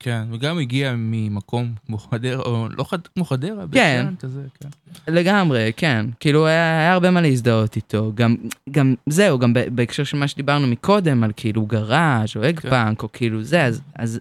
כן, וגם הגיע ממקום כמו חדרה, או לא חד, כמו חדרה, כן. שאן כזה, כן. לגמרי, כן. כאילו, היה, היה הרבה מה להזדהות איתו. גם, גם זהו, גם בהקשר של מה שדיברנו מקודם, על כאילו גראז' או אג כן. פאנק, או כאילו זה, אז, אז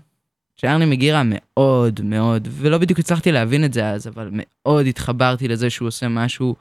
צ'רלי מגירה מאוד מאוד, ולא בדיוק הצלחתי להבין את זה אז, אבל מאוד התחברתי לזה שהוא עושה משהו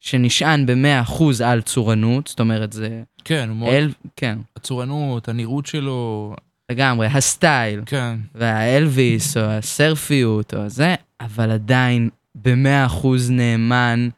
שנשען ב-100% על צורנות, זאת אומרת, זה כן, הוא מאוד, אל, כן, הצורנות, הנראות שלו, לגמרי, הסטייל. כן, והאלוויס, או הסרפיות, או זה, אבל עדיין במאה אחוז נאמן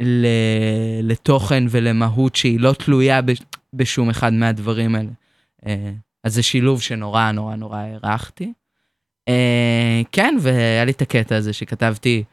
ל... לתוכן ולמהות שהיא לא תלויה ב... בשום אחד מהדברים האלה. אז זה שילוב שנורא נורא נורא הערכתי. אה, כן, והיה לי את הקטע הזה שכתבתי,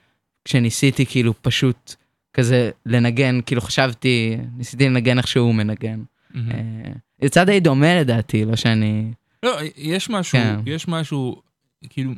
כשניסיתי כאילו פשוט כזה לנגן, כאילו חשבתי, ניסיתי לנגן איך שהוא מנגן. מהמם. אה, יצא די דומה לדעתי, לא שאני... לא, יש משהו, כן. יש משהו, כאילו,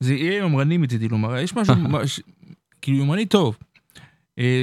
זה יהיה יומרני מצידי לומר, יש משהו, מש, כאילו יומרני טוב,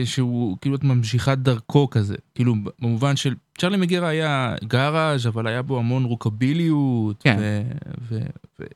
שהוא כאילו את ממשיכת דרכו כזה, כאילו במובן של צ'רלי מגירה היה גאראז' אבל היה בו המון רוקביליות, כן. ו, ו,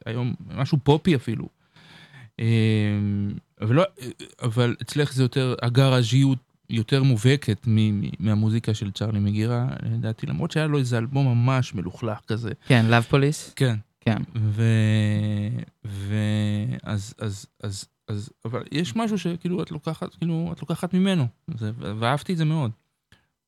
והיום משהו פופי אפילו. אה, אבל, לא, אבל אצלך זה יותר, הגאראז'יות יותר מובהקת מהמוזיקה של צ'רלי מגירה, לדעתי, למרות שהיה לו איזה אלבום ממש מלוכלך כזה. כן, לאב פוליס? כן. כן. ו... ו... אז, אז, אז, אז, אבל יש משהו שכאילו את לוקחת, כאילו, את לוקחת ממנו. זה, ואהבתי את זה מאוד.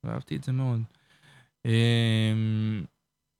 ואהבתי את זה מאוד. אמ,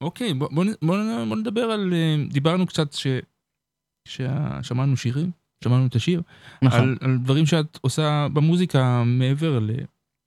אוקיי, בוא, בוא, בוא, בוא נדבר על, אה, דיברנו קצת ש... ששמענו שירים, שמענו את השיר, נכון. על, על דברים שאת עושה במוזיקה מעבר ל...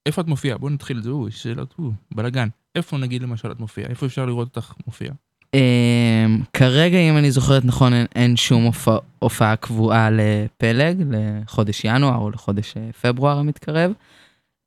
איפה את מופיעה? בוא נתחיל את זה, אוי, שאלות, אוי, בלאגן. איפה נגיד למשל את מופיעה? איפה אפשר לראות אותך מופיעה? אמ, כרגע, אם אני זוכרת נכון, אין, אין שום הופע, הופעה קבועה לפלג, לחודש ינואר או לחודש אה, פברואר המתקרב.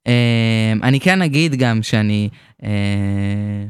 אמ, אני כן אגיד גם שאני אה,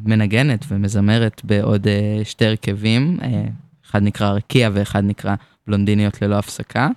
מנגנת ומזמרת בעוד אה, שתי הרכבים, אה, אחד נקרא רקיע ואחד נקרא בלונדיניות ללא הפסקה.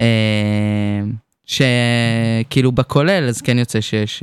אמ, שכאילו בכולל, אז כן יוצא שיש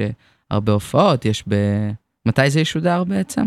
הרבה הופעות, יש ב... מתי זה ישודר בעצם?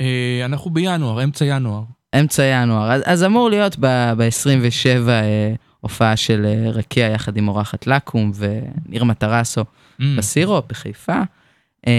אה, אנחנו בינואר, אמצע ינואר. אמצע ינואר, אז, אז אמור להיות ב-27 אה, הופעה של אה, רקיע יחד עם אורחת לקום וניר מטרסו Mm, בסירו בחיפה. אה,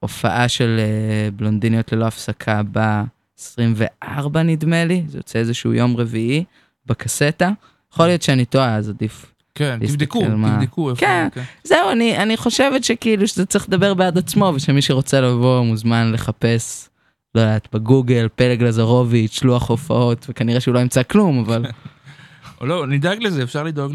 הופעה של אה, בלונדיניות ללא הפסקה ב-24 נדמה לי, זה יוצא איזשהו יום רביעי בקסטה. יכול להיות שאני טועה, אז עדיף. כן, תבדקו, מה- תבדקו איפה. כן. זהו, אני, אני חושבת שכאילו שזה צריך לדבר בעד עצמו, ושמי שרוצה לבוא מוזמן לחפש, לא יודעת, בגוגל, פלג לזרוביץ', לוח הופעות, וכנראה שהוא לא ימצא כלום, אבל או לא, נדאג לזה, אפשר לדאוג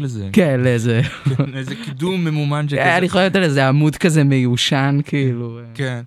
לזה. כן, איזה... כן, איזה קידום ממומן שכזה. אני חושבת על איזה עמוד כזה מיושן, כאילו. כן.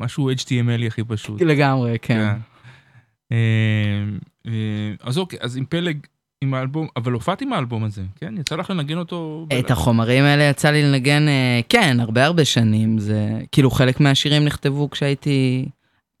משהו HTML הכי פשוט. לגמרי, כן. אה, אה, אז אוקיי, אז עם פלג, עם האלבום, אבל הופעת עם האלבום הזה, כן? יצא לך לנגן אותו? את החומרים האלה יצא לי לנגן, אה, כן, הרבה הרבה שנים. זה, כאילו, חלק מהשירים נכתבו כשהייתי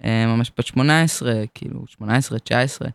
אה, ממש בת 18, כאילו, 18, 19.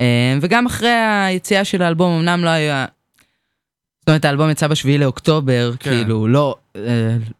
אה, וגם אחרי היציאה של האלבום, אמנם לא היה... זאת אומרת, האלבום יצא בשביעי לאוקטובר, כן. כאילו, לא,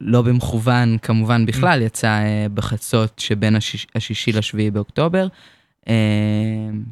לא במכוון כמובן בכלל, יצא אה, בחצות שבין השיש, השישי לשביעי באוקטובר,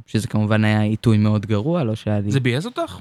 שזה כמובן היה עיתוי מאוד גרוע, לא שהיה לי... זה ביאס אותך?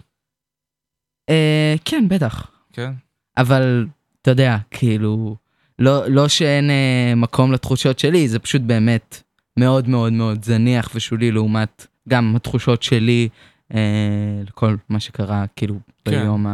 אה, כן, בטח. כן. אבל אתה יודע, כאילו, לא, לא שאין אה, מקום לתחושות שלי, זה פשוט באמת מאוד מאוד מאוד זניח ושולי לעומת גם התחושות שלי אה, לכל מה שקרה, כאילו, כן. ביום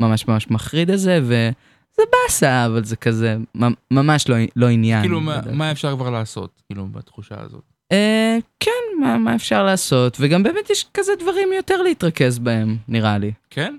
הממש ממש מחריד הזה, וזה באסה, אבל זה כזה ממ- ממש לא, לא עניין. כאילו, מה-. מה אפשר כבר לעשות, כאילו, בתחושה הזאת? אה, כן, מה, מה אפשר לעשות, וגם באמת יש כזה דברים יותר להתרכז בהם, נראה לי. כן?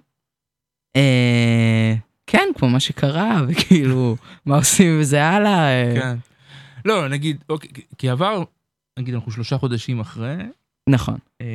אה, כן, כמו מה שקרה, וכאילו, מה עושים עם זה הלאה? אה, כן. לא, נגיד, אוקיי, כי עבר, נגיד, אנחנו שלושה חודשים אחרי, נכון. אמ,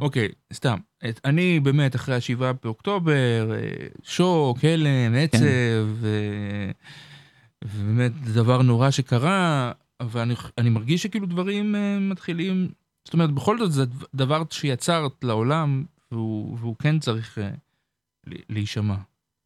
אוקיי, סתם. את- אני באמת, אחרי השבעה באוקטובר, אה, שוק, הלם, עצב, אה, ובאמת, זה דבר נורא שקרה, אבל אני, אני מרגיש שכאילו דברים אה, מתחילים, זאת אומרת, בכל זאת זה דבר שיצרת לעולם, והוא, והוא כן צריך ל- להישמע.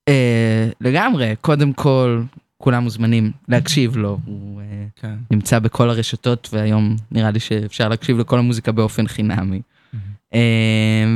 אה, לגמרי, קודם כל, כולם מוזמנים להקשיב לו. הוא אה, כן. נמצא בכל הרשתות, והיום נראה לי שאפשר להקשיב לכל המוזיקה באופן חינמי.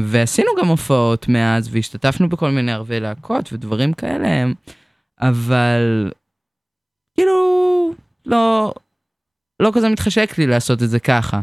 ועשינו גם הופעות מאז, והשתתפנו בכל מיני ערבי להקות ודברים כאלה, אבל כאילו, לא, לא כזה מתחשק לי לעשות את זה ככה.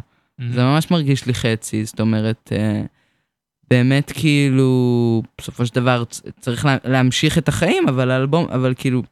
זה ממש מרגיש לי חצי, זאת אומרת, אה, באמת כאילו, בסופו של דבר צריך לה, להמשיך את החיים, אבל האלבום, אבל כאילו,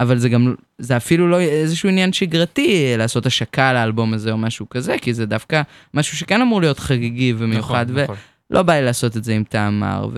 אבל זה גם, זה אפילו לא איזשהו עניין שגרתי אה, לעשות השקה לאלבום הזה או משהו כזה, כי זה דווקא משהו שכן אמור להיות חגיגי ומיוחד, נכון, נכון. ולא בא לי לעשות את זה עם טעם מר,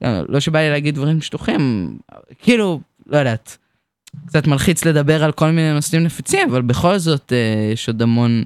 ולא שבא לי להגיד דברים שטוחים, כאילו, לא יודעת, קצת מלחיץ לדבר על כל מיני נושאים נפיצים, אבל בכל זאת אה, יש עוד המון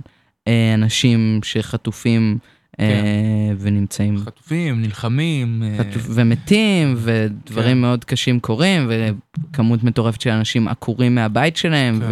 אה, אנשים שחטופים אה, כן. ונמצאים חטופים, נלחמים. אה, חטוף, ומתים, ודברים כן. מאוד קשים קורים, וכמות מטורפת של אנשים עקורים מהבית שלהם, כן.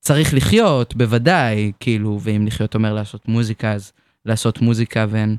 וצריך לחיות, בוודאי, כאילו, ואם לחיות אומר לעשות מוזיקה, אז לעשות מוזיקה ואין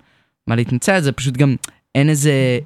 מה להתנצל, זה פשוט גם, אין איזה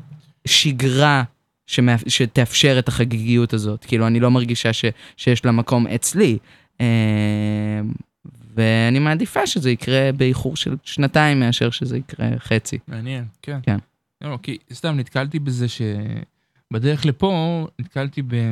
שגרה שמאפ... שתאפשר את החגיגיות הזאת, כאילו, אני לא מרגישה ש... שיש לה מקום אצלי. אה, ואני מעדיפה שזה יקרה באיחור של שנתיים מאשר שזה יקרה חצי. מעניין, כן. כן. לא, לא, כי סתם נתקלתי בזה שבדרך לפה נתקלתי ב...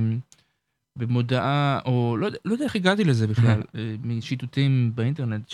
במודעה, או לא, לא יודע איך הגעתי לזה בכלל, אה, משיטוטים באינטרנט,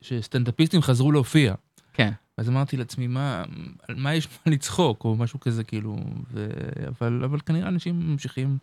שסטנדאפיסטים חזרו להופיע. כן. אז אמרתי לעצמי, מה, על מה יש מה לצחוק, או משהו כזה, כאילו, ו... אבל, אבל כנראה אנשים ממשיכים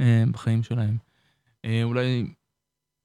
אה, בחיים שלהם. אה, אולי,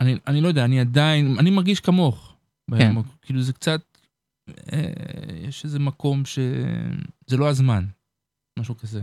אני, אני לא יודע, אני עדיין, אני מרגיש כמוך. כן. כן. כאילו זה קצת, אה, יש איזה מקום שזה לא הזמן, משהו כזה.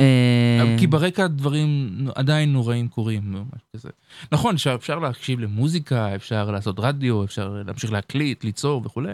אה, כי ברקע דברים עדיין נוראים קורים, או משהו כזה. נכון, אפשר להקשיב למוזיקה, אפשר לעשות רדיו, אפשר להמשיך להקליט, ליצור וכולי,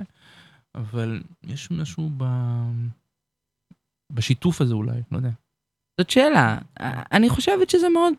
אבל יש משהו ב... בשיתוף הזה אולי, לא יודע. זאת שאלה. אני חושבת שזה מאוד,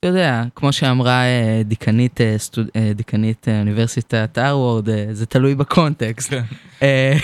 אתה יודע, כמו שאמרה אה, דיקנית, אה, סטוד- אה, דיקנית אוניברסיטת הארוורד, אה, זה תלוי בקונטקסט. כן.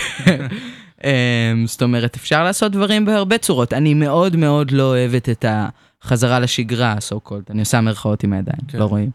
זאת אומרת, אפשר לעשות דברים בהרבה צורות. אני מאוד מאוד לא אוהבת את החזרה לשגרה, so called. אני עושה מירכאות עם הידיים, כן. לא רואים.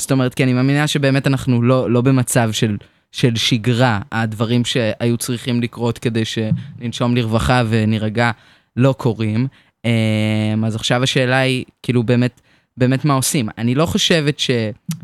זאת אומרת, כי אני מאמינה שבאמת אנחנו לא, לא במצב של... של שגרה, הדברים שהיו צריכים לקרות כדי שננשום לרווחה ונירגע לא קורים. אמ, אז עכשיו השאלה היא, כאילו באמת, באמת מה עושים? אני לא חושבת ש...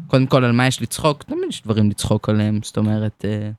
קודם כל, על מה יש לצחוק? תמיד יש דברים לצחוק עליהם, זאת אומרת, אה,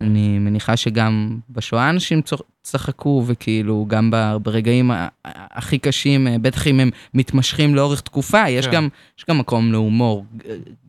אני מניחה שגם בשואה אנשים צחקו, וכאילו, גם ברגעים הכי קשים, אה, בטח אם הם מתמשכים לאורך תקופה, יש כן. גם, יש גם מקום להומור, ג-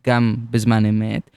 גם בזמן אמת.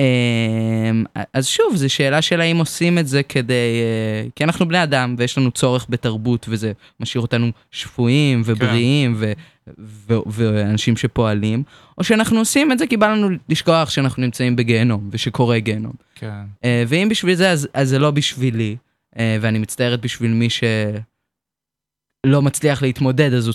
אמ, אז שוב, זו שאלה של האם עושים את זה כדי... אה, כי אנחנו בני אדם ויש לנו צורך בתרבות וזה משאיר אותנו שפויים ובריאים ו, ו, ואנשים שפועלים, או שאנחנו עושים את זה כי בא לנו לשכוח שאנחנו נמצאים בגיהנום ושקורה גיהנום. כן. אה, ואם בשביל זה, אז, אז זה לא בשבילי, אה, ואני מצטערת בשביל מי שלא מצליח להתמודד, אז הוא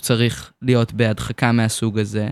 צריך להיות בהדחקה מהסוג הזה.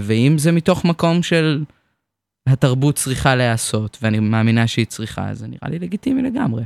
ואם זה מתוך מקום של התרבות צריכה להיעשות, ואני מאמינה שהיא צריכה, אז זה נראה לי לגיטימי לגמרי.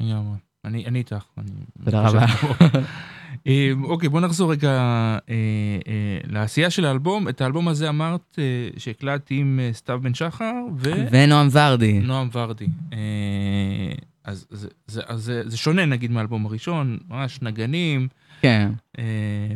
לגמרי. אני אני איתך. אני- תודה רבה. אה, אוקיי, בוא נחזור רגע אה, אה, לעשייה של האלבום. את האלבום הזה אמרת אה, שהקלטתי עם סתיו בן שחר ונועם ונועם ורדי. ורדי. אה, אז זה- זה- זה זה שונה נגיד מהאלבום הראשון, ממש נגנים, כן.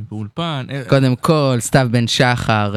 באולפן. קודם כל, סתיו בן שחר,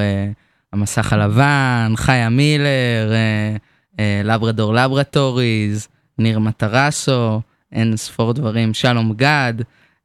המסך הלבן, חיה מילר, אה, אה, לברדור לברטוריז, ניר מטרסו, אין ספור דברים, שלום גד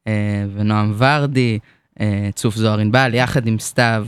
אה, ונועם ורדי, צוף זוהר ענבל, יחד עם סתיו,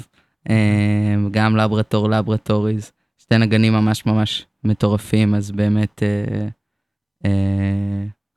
גם לברטור לברטוריז, שתי נגנים ממש ממש מטורפים, אז באמת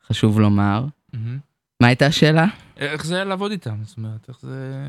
חשוב לומר. מהמם. מה הייתה השאלה? איך זה היה לעבוד איתם? זאת אומרת, איך זה...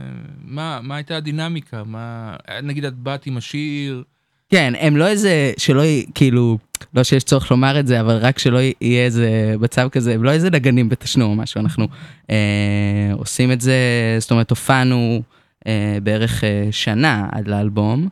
מה מה הייתה הדינמיקה? מה... נגיד את באת עם השיר, כן, הם לא איזה, שלא י... כאילו, לא שיש צורך לומר את זה, אבל רק שלא יהיה איזה מצב כזה, הם לא איזה נגנים בתשלום או משהו, אנחנו אה, עושים את זה, זאת אומרת, הופענו אה, בערך אה, שנה עד לאלבום,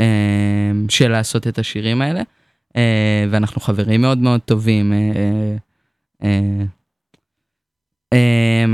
אה, של לעשות את השירים האלה, אה, ואנחנו חברים מאוד מאוד טובים. אה, אה, אה,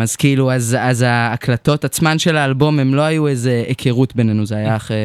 אז כאילו, אז, אז ההקלטות עצמן של האלבום, הם לא היו איזה היכרות בינינו, זה היה אחרי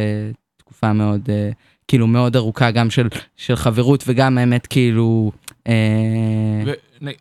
תקופה מאוד, אה, כאילו מאוד ארוכה, גם של, של חברות וגם האמת כאילו אה, ו...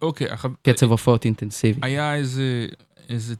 אוקיי, החב- קצב הופעות אינטנסיבי. היה איזה, איזה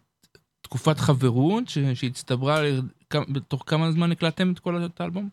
תקופת חברות ש... שהצטברה, ל- כמה- בתוך כמה זמן הקלטתם את כל האלבום?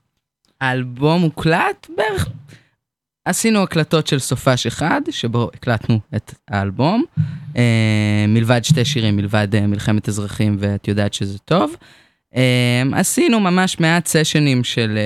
האלבום הוקלט בערך, עשינו הקלטות של סופש אחד, שבו הקלטנו את האלבום, אה, מלבד שתי שירים, מלבד אה, מלחמת אזרחים ואת יודעת שזה טוב. אה, עשינו ממש מעט סשנים של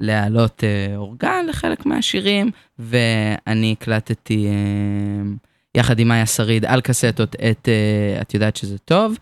להעלות אורגן לחלק מהשירים, ואני הקלטתי יחד עם מאיה שריד על קסטות את את יודעת שזה טוב,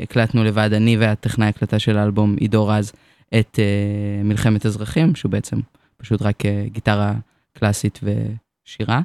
והקלטנו לבד אני והטכנאי הקלטה של האלבום עידו רז את uh, מלחמת אזרחים, שהוא בעצם פשוט רק uh, גיטרה קלאסית ושירה.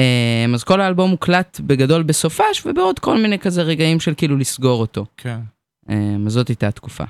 Um, אז כל האלבום הוקלט בגדול בסופש ובעוד כל מיני כזה רגעים של כאילו לסגור אותו. כן. Um, אז זאת הייתה התקופה.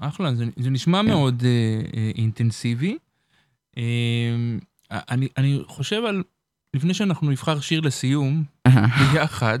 אחלה, זה, זה נשמע כן. מאוד אה, אה, אינטנסיבי. אה, אני, אני חושב על, לפני שאנחנו נבחר שיר לסיום, ביחד,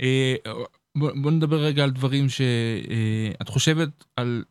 אה, בוא, בוא נדבר רגע על דברים שאת חושבת על, על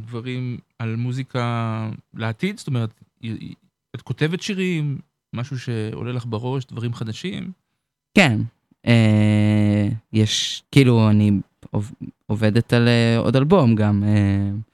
דברים, על מוזיקה לעתיד, זאת אומרת, את כותבת שירים, משהו שעולה לך בראש, דברים חדשים? כן, uh, יש, כאילו, אני עוב- עובדת על uh, עוד אלבום גם. Uh,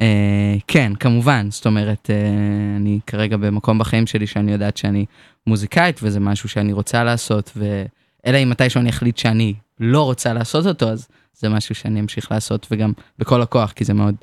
uh, כן, כמובן, זאת אומרת, uh, אני כרגע במקום בחיים שלי שאני יודעת שאני מוזיקאית וזה משהו שאני רוצה לעשות, ואלא אם מתישהו אני אחליט שאני לא רוצה לעשות אותו, אז זה משהו שאני אמשיך לעשות וגם בכל הכוח, כי זה מאוד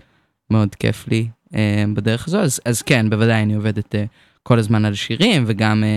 מאוד כיף לי. אה, בדרך הזו, אז, אז כן, בוודאי אני עובדת אה, כל הזמן על שירים, וגם אה,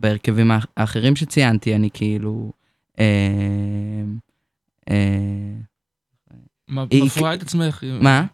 בהרכבים האח- האחרים שציינתי, אני כאילו... אה, אה, מ- היא- מפרה את עצמך. מה?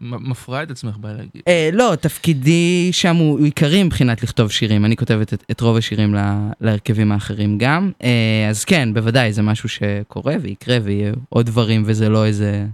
מ- מפרה את עצמך, בא להגיד. אה, לא, תפקידי שם הוא עיקרי מבחינת לכתוב שירים, אני כותבת את, את רוב השירים לה, להרכבים האחרים גם, אה, אז כן, בוודאי, זה משהו שקורה ויקרה ויהיה עוד דברים וזה לא איזה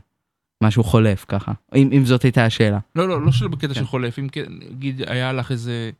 משהו חולף ככה, אם, אם זאת הייתה השאלה. לא, לא, לא של בקטע כן. של חולף, אם כן, נגיד, היה לך איזה...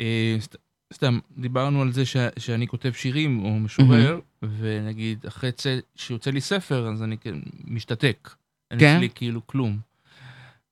אה, סת- סתם, דיברנו על זה ש- שאני כותב שירים או משורר, ונגיד, אחרי צא- שיוצא לי ספר, אז אני כן משתתק. אין כן. אצלי כאילו כלום.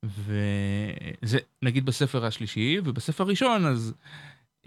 וזה, נגיד בספר השלישי, ובספר הראשון, אז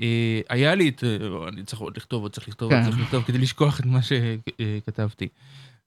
אה, היה לי את... אה, אני צריך עוד לכתוב, עוד צריך לכתוב, עוד כן. צריך לכתוב, כדי לשכוח את מה שכתבתי.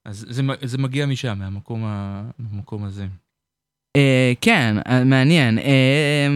אז זה, זה מגיע משם, מהמקום, ה, מהמקום הזה. אה, כן, אה, מעניין. אה,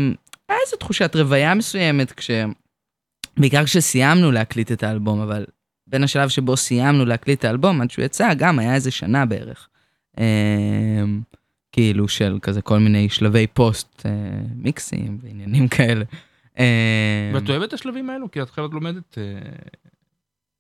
היה איזו תחושת רוויה מסוימת כש... בעיקר כשסיימנו להקליט את האלבום, אבל בין השלב שבו סיימנו להקליט את האלבום עד שהוא יצא, גם היה איזה שנה בערך. אה, כאילו של כזה כל מיני שלבי פוסט אה, מיקסים ועניינים כאלה. אה, ואת אוהבת את השלבים האלו? כי את חייבת לומדת...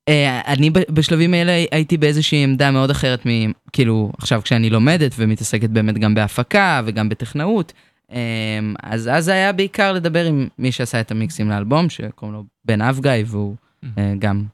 אה, אני בשלבים האלה הייתי באיזושהי עמדה מאוד אחרת מ... כאילו, עכשיו כשאני לומדת ומתעסקת באמת גם בהפקה וגם בטכנאות, אה, אז אז היה בעיקר לדבר עם מי שעשה את המיקסים לאלבום, שקוראים לו בן אבגאי, והוא אה, גם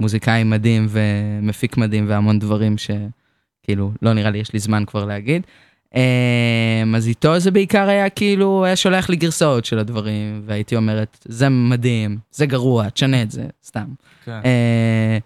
מוזיקאי מדהים ומפיק מדהים והמון דברים שכאילו, לא נראה לי יש לי זמן כבר להגיד. אה, אז איתו זה בעיקר היה כאילו, היה שולח לי גרסאות של הדברים, והייתי אומרת, זה מדהים, זה גרוע, תשנה את זה, סתם. כן. אה,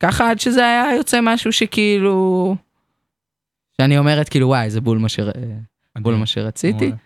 ככה עד שזה היה יוצא משהו שכאילו, שאני אומרת כאילו וואי זה בול מה, שר... בול מה שרציתי. מעולה.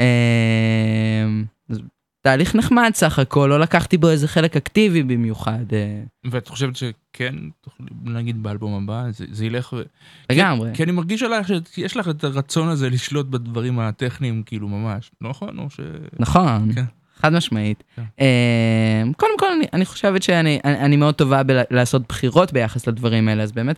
אה, אז תהליך נחמד סך הכל, לא לקחתי בו איזה חלק אקטיבי במיוחד, אה, ואת חושבת שכן, תוכלי, נגיד באלבום הבא, זה, זה ילך... ו- לגמרי. כי אני מרגיש עלייך שיש לך את הרצון הזה לשלוט בדברים הטכניים, כאילו ממש, נכון? או ש... נכון, כן. חד משמעית. כן. אה, קודם כל אני, אני חושבת שאני אני, אני מאוד טובה בלעשות בחירות ביחס לדברים האלה, אז באמת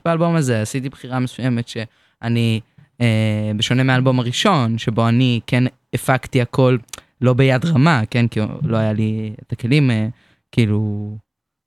באלבום הזה עשיתי בחירה מסוימת שאני, אה, בשונה מהאלבום הראשון, שבו אני כן הפקתי הכל לא ביד רמה, כן, כי לא היה לי את הכלים אה, כאילו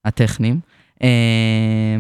הטכניים. אה,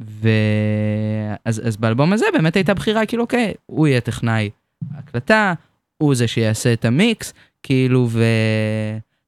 ואז אז באלבום הזה באמת הייתה בחירה כאילו אוקיי, הוא יהיה טכנאי הקלטה, הוא זה שיעשה את המיקס, כאילו ו...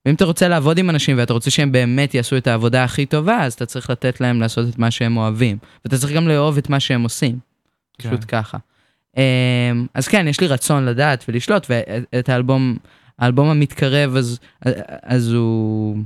ואם אתה רוצה לעבוד עם אנשים ואתה רוצה שהם באמת יעשו את העבודה הכי טובה, אז אתה צריך לתת להם לעשות את מה שהם אוהבים. ואתה צריך גם לאהוב את מה שהם עושים. כן. פשוט ככה. אמ, אז כן, יש לי רצון לדעת ולשלוט, ואת האלבום, האלבום המתקרב, אז, אז הוא,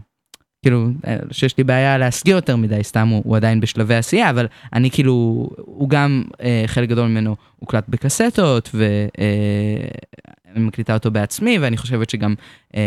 כאילו, אה, שיש לי בעיה להסגיר יותר מדי, סתם הוא, הוא עדיין בשלבי עשייה, אבל אני כאילו, הוא גם, אה, חלק גדול ממנו הוקלט בקסטות, ואני מקליטה אותו בעצמי, ואני חושבת שגם, אה,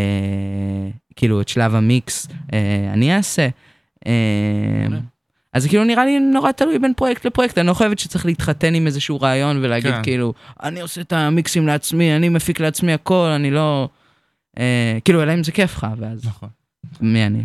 כאילו, את שלב המיקס אה, אני אעשה. אה. אז זה כאילו נראה לי נורא תלוי בין פרויקט לפרויקט, אני לא חושבת שצריך להתחתן עם איזשהו רעיון ולהגיד כן. כאילו, אני עושה את המיקסים לעצמי, אני מפיק לעצמי הכל, אני לא... אה, כאילו, אלא אם זה כיף לך, ואז נכון. מי אני?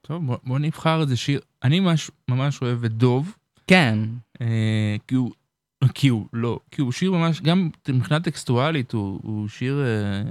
טוב, בוא, בוא נבחר איזה שיר. אני ממש, ממש אוהב את דוב, כן, אה, כי הוא... כי הוא, לא, כי הוא שיר ממש, גם מבחינה טקסטואלית, הוא, הוא שיר אה,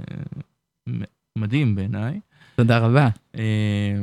מדהים בעיניי. תודה רבה. אה,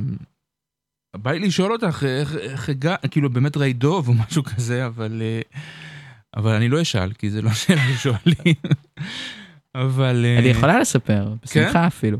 בא לי לשאול אותך איך, איך הגעת, כאילו באמת ראי דוב או משהו כזה, אבל, אה, אבל אני לא אשאל, כי זה לא שאלה ששואלים. אבל... אה, אני יכולה לספר, בשמחה אפילו.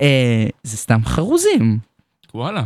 אה, זה סתם חרוזים. וואלה.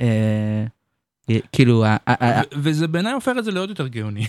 אה, כאילו, ה- ה- ה- ו- וזה בעיניי הופך את זה לעוד יותר גאוני.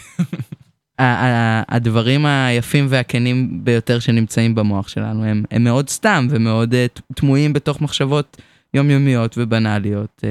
ה- ה- הדברים היפים והכנים ביותר שנמצאים במוח שלנו הם, הם מאוד סתם ומאוד uh, תמוהים בתוך מחשבות יומיומיות ובנאליות.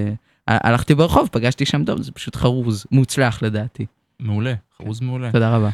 הלכתי ברחוב, פגשתי שם דוב, זה פשוט חרוז, מוצלח לדעתי. מעולה, חרוז מעולה. תודה רבה.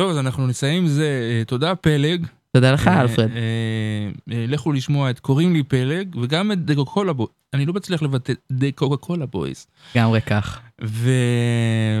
טוב, אז אנחנו נסיים עם זה. אה, תודה פלג. תודה לך, אה, אלפרד. אה, לכו לשמוע את קוראים לי פלג, וגם את דקו קולה בויז. אני לא מצליח לבטא דקו קולה בויז. לגמרי כך.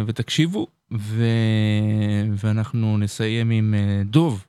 ותקשיבו. ואנחנו נסיים עם דוב.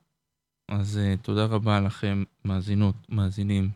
אז תודה רבה לכם, מאזינות, מאזינים.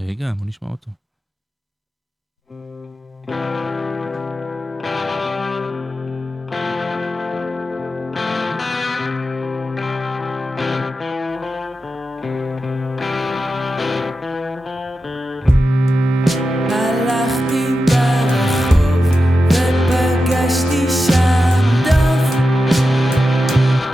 רגע, בוא נשמע אותו.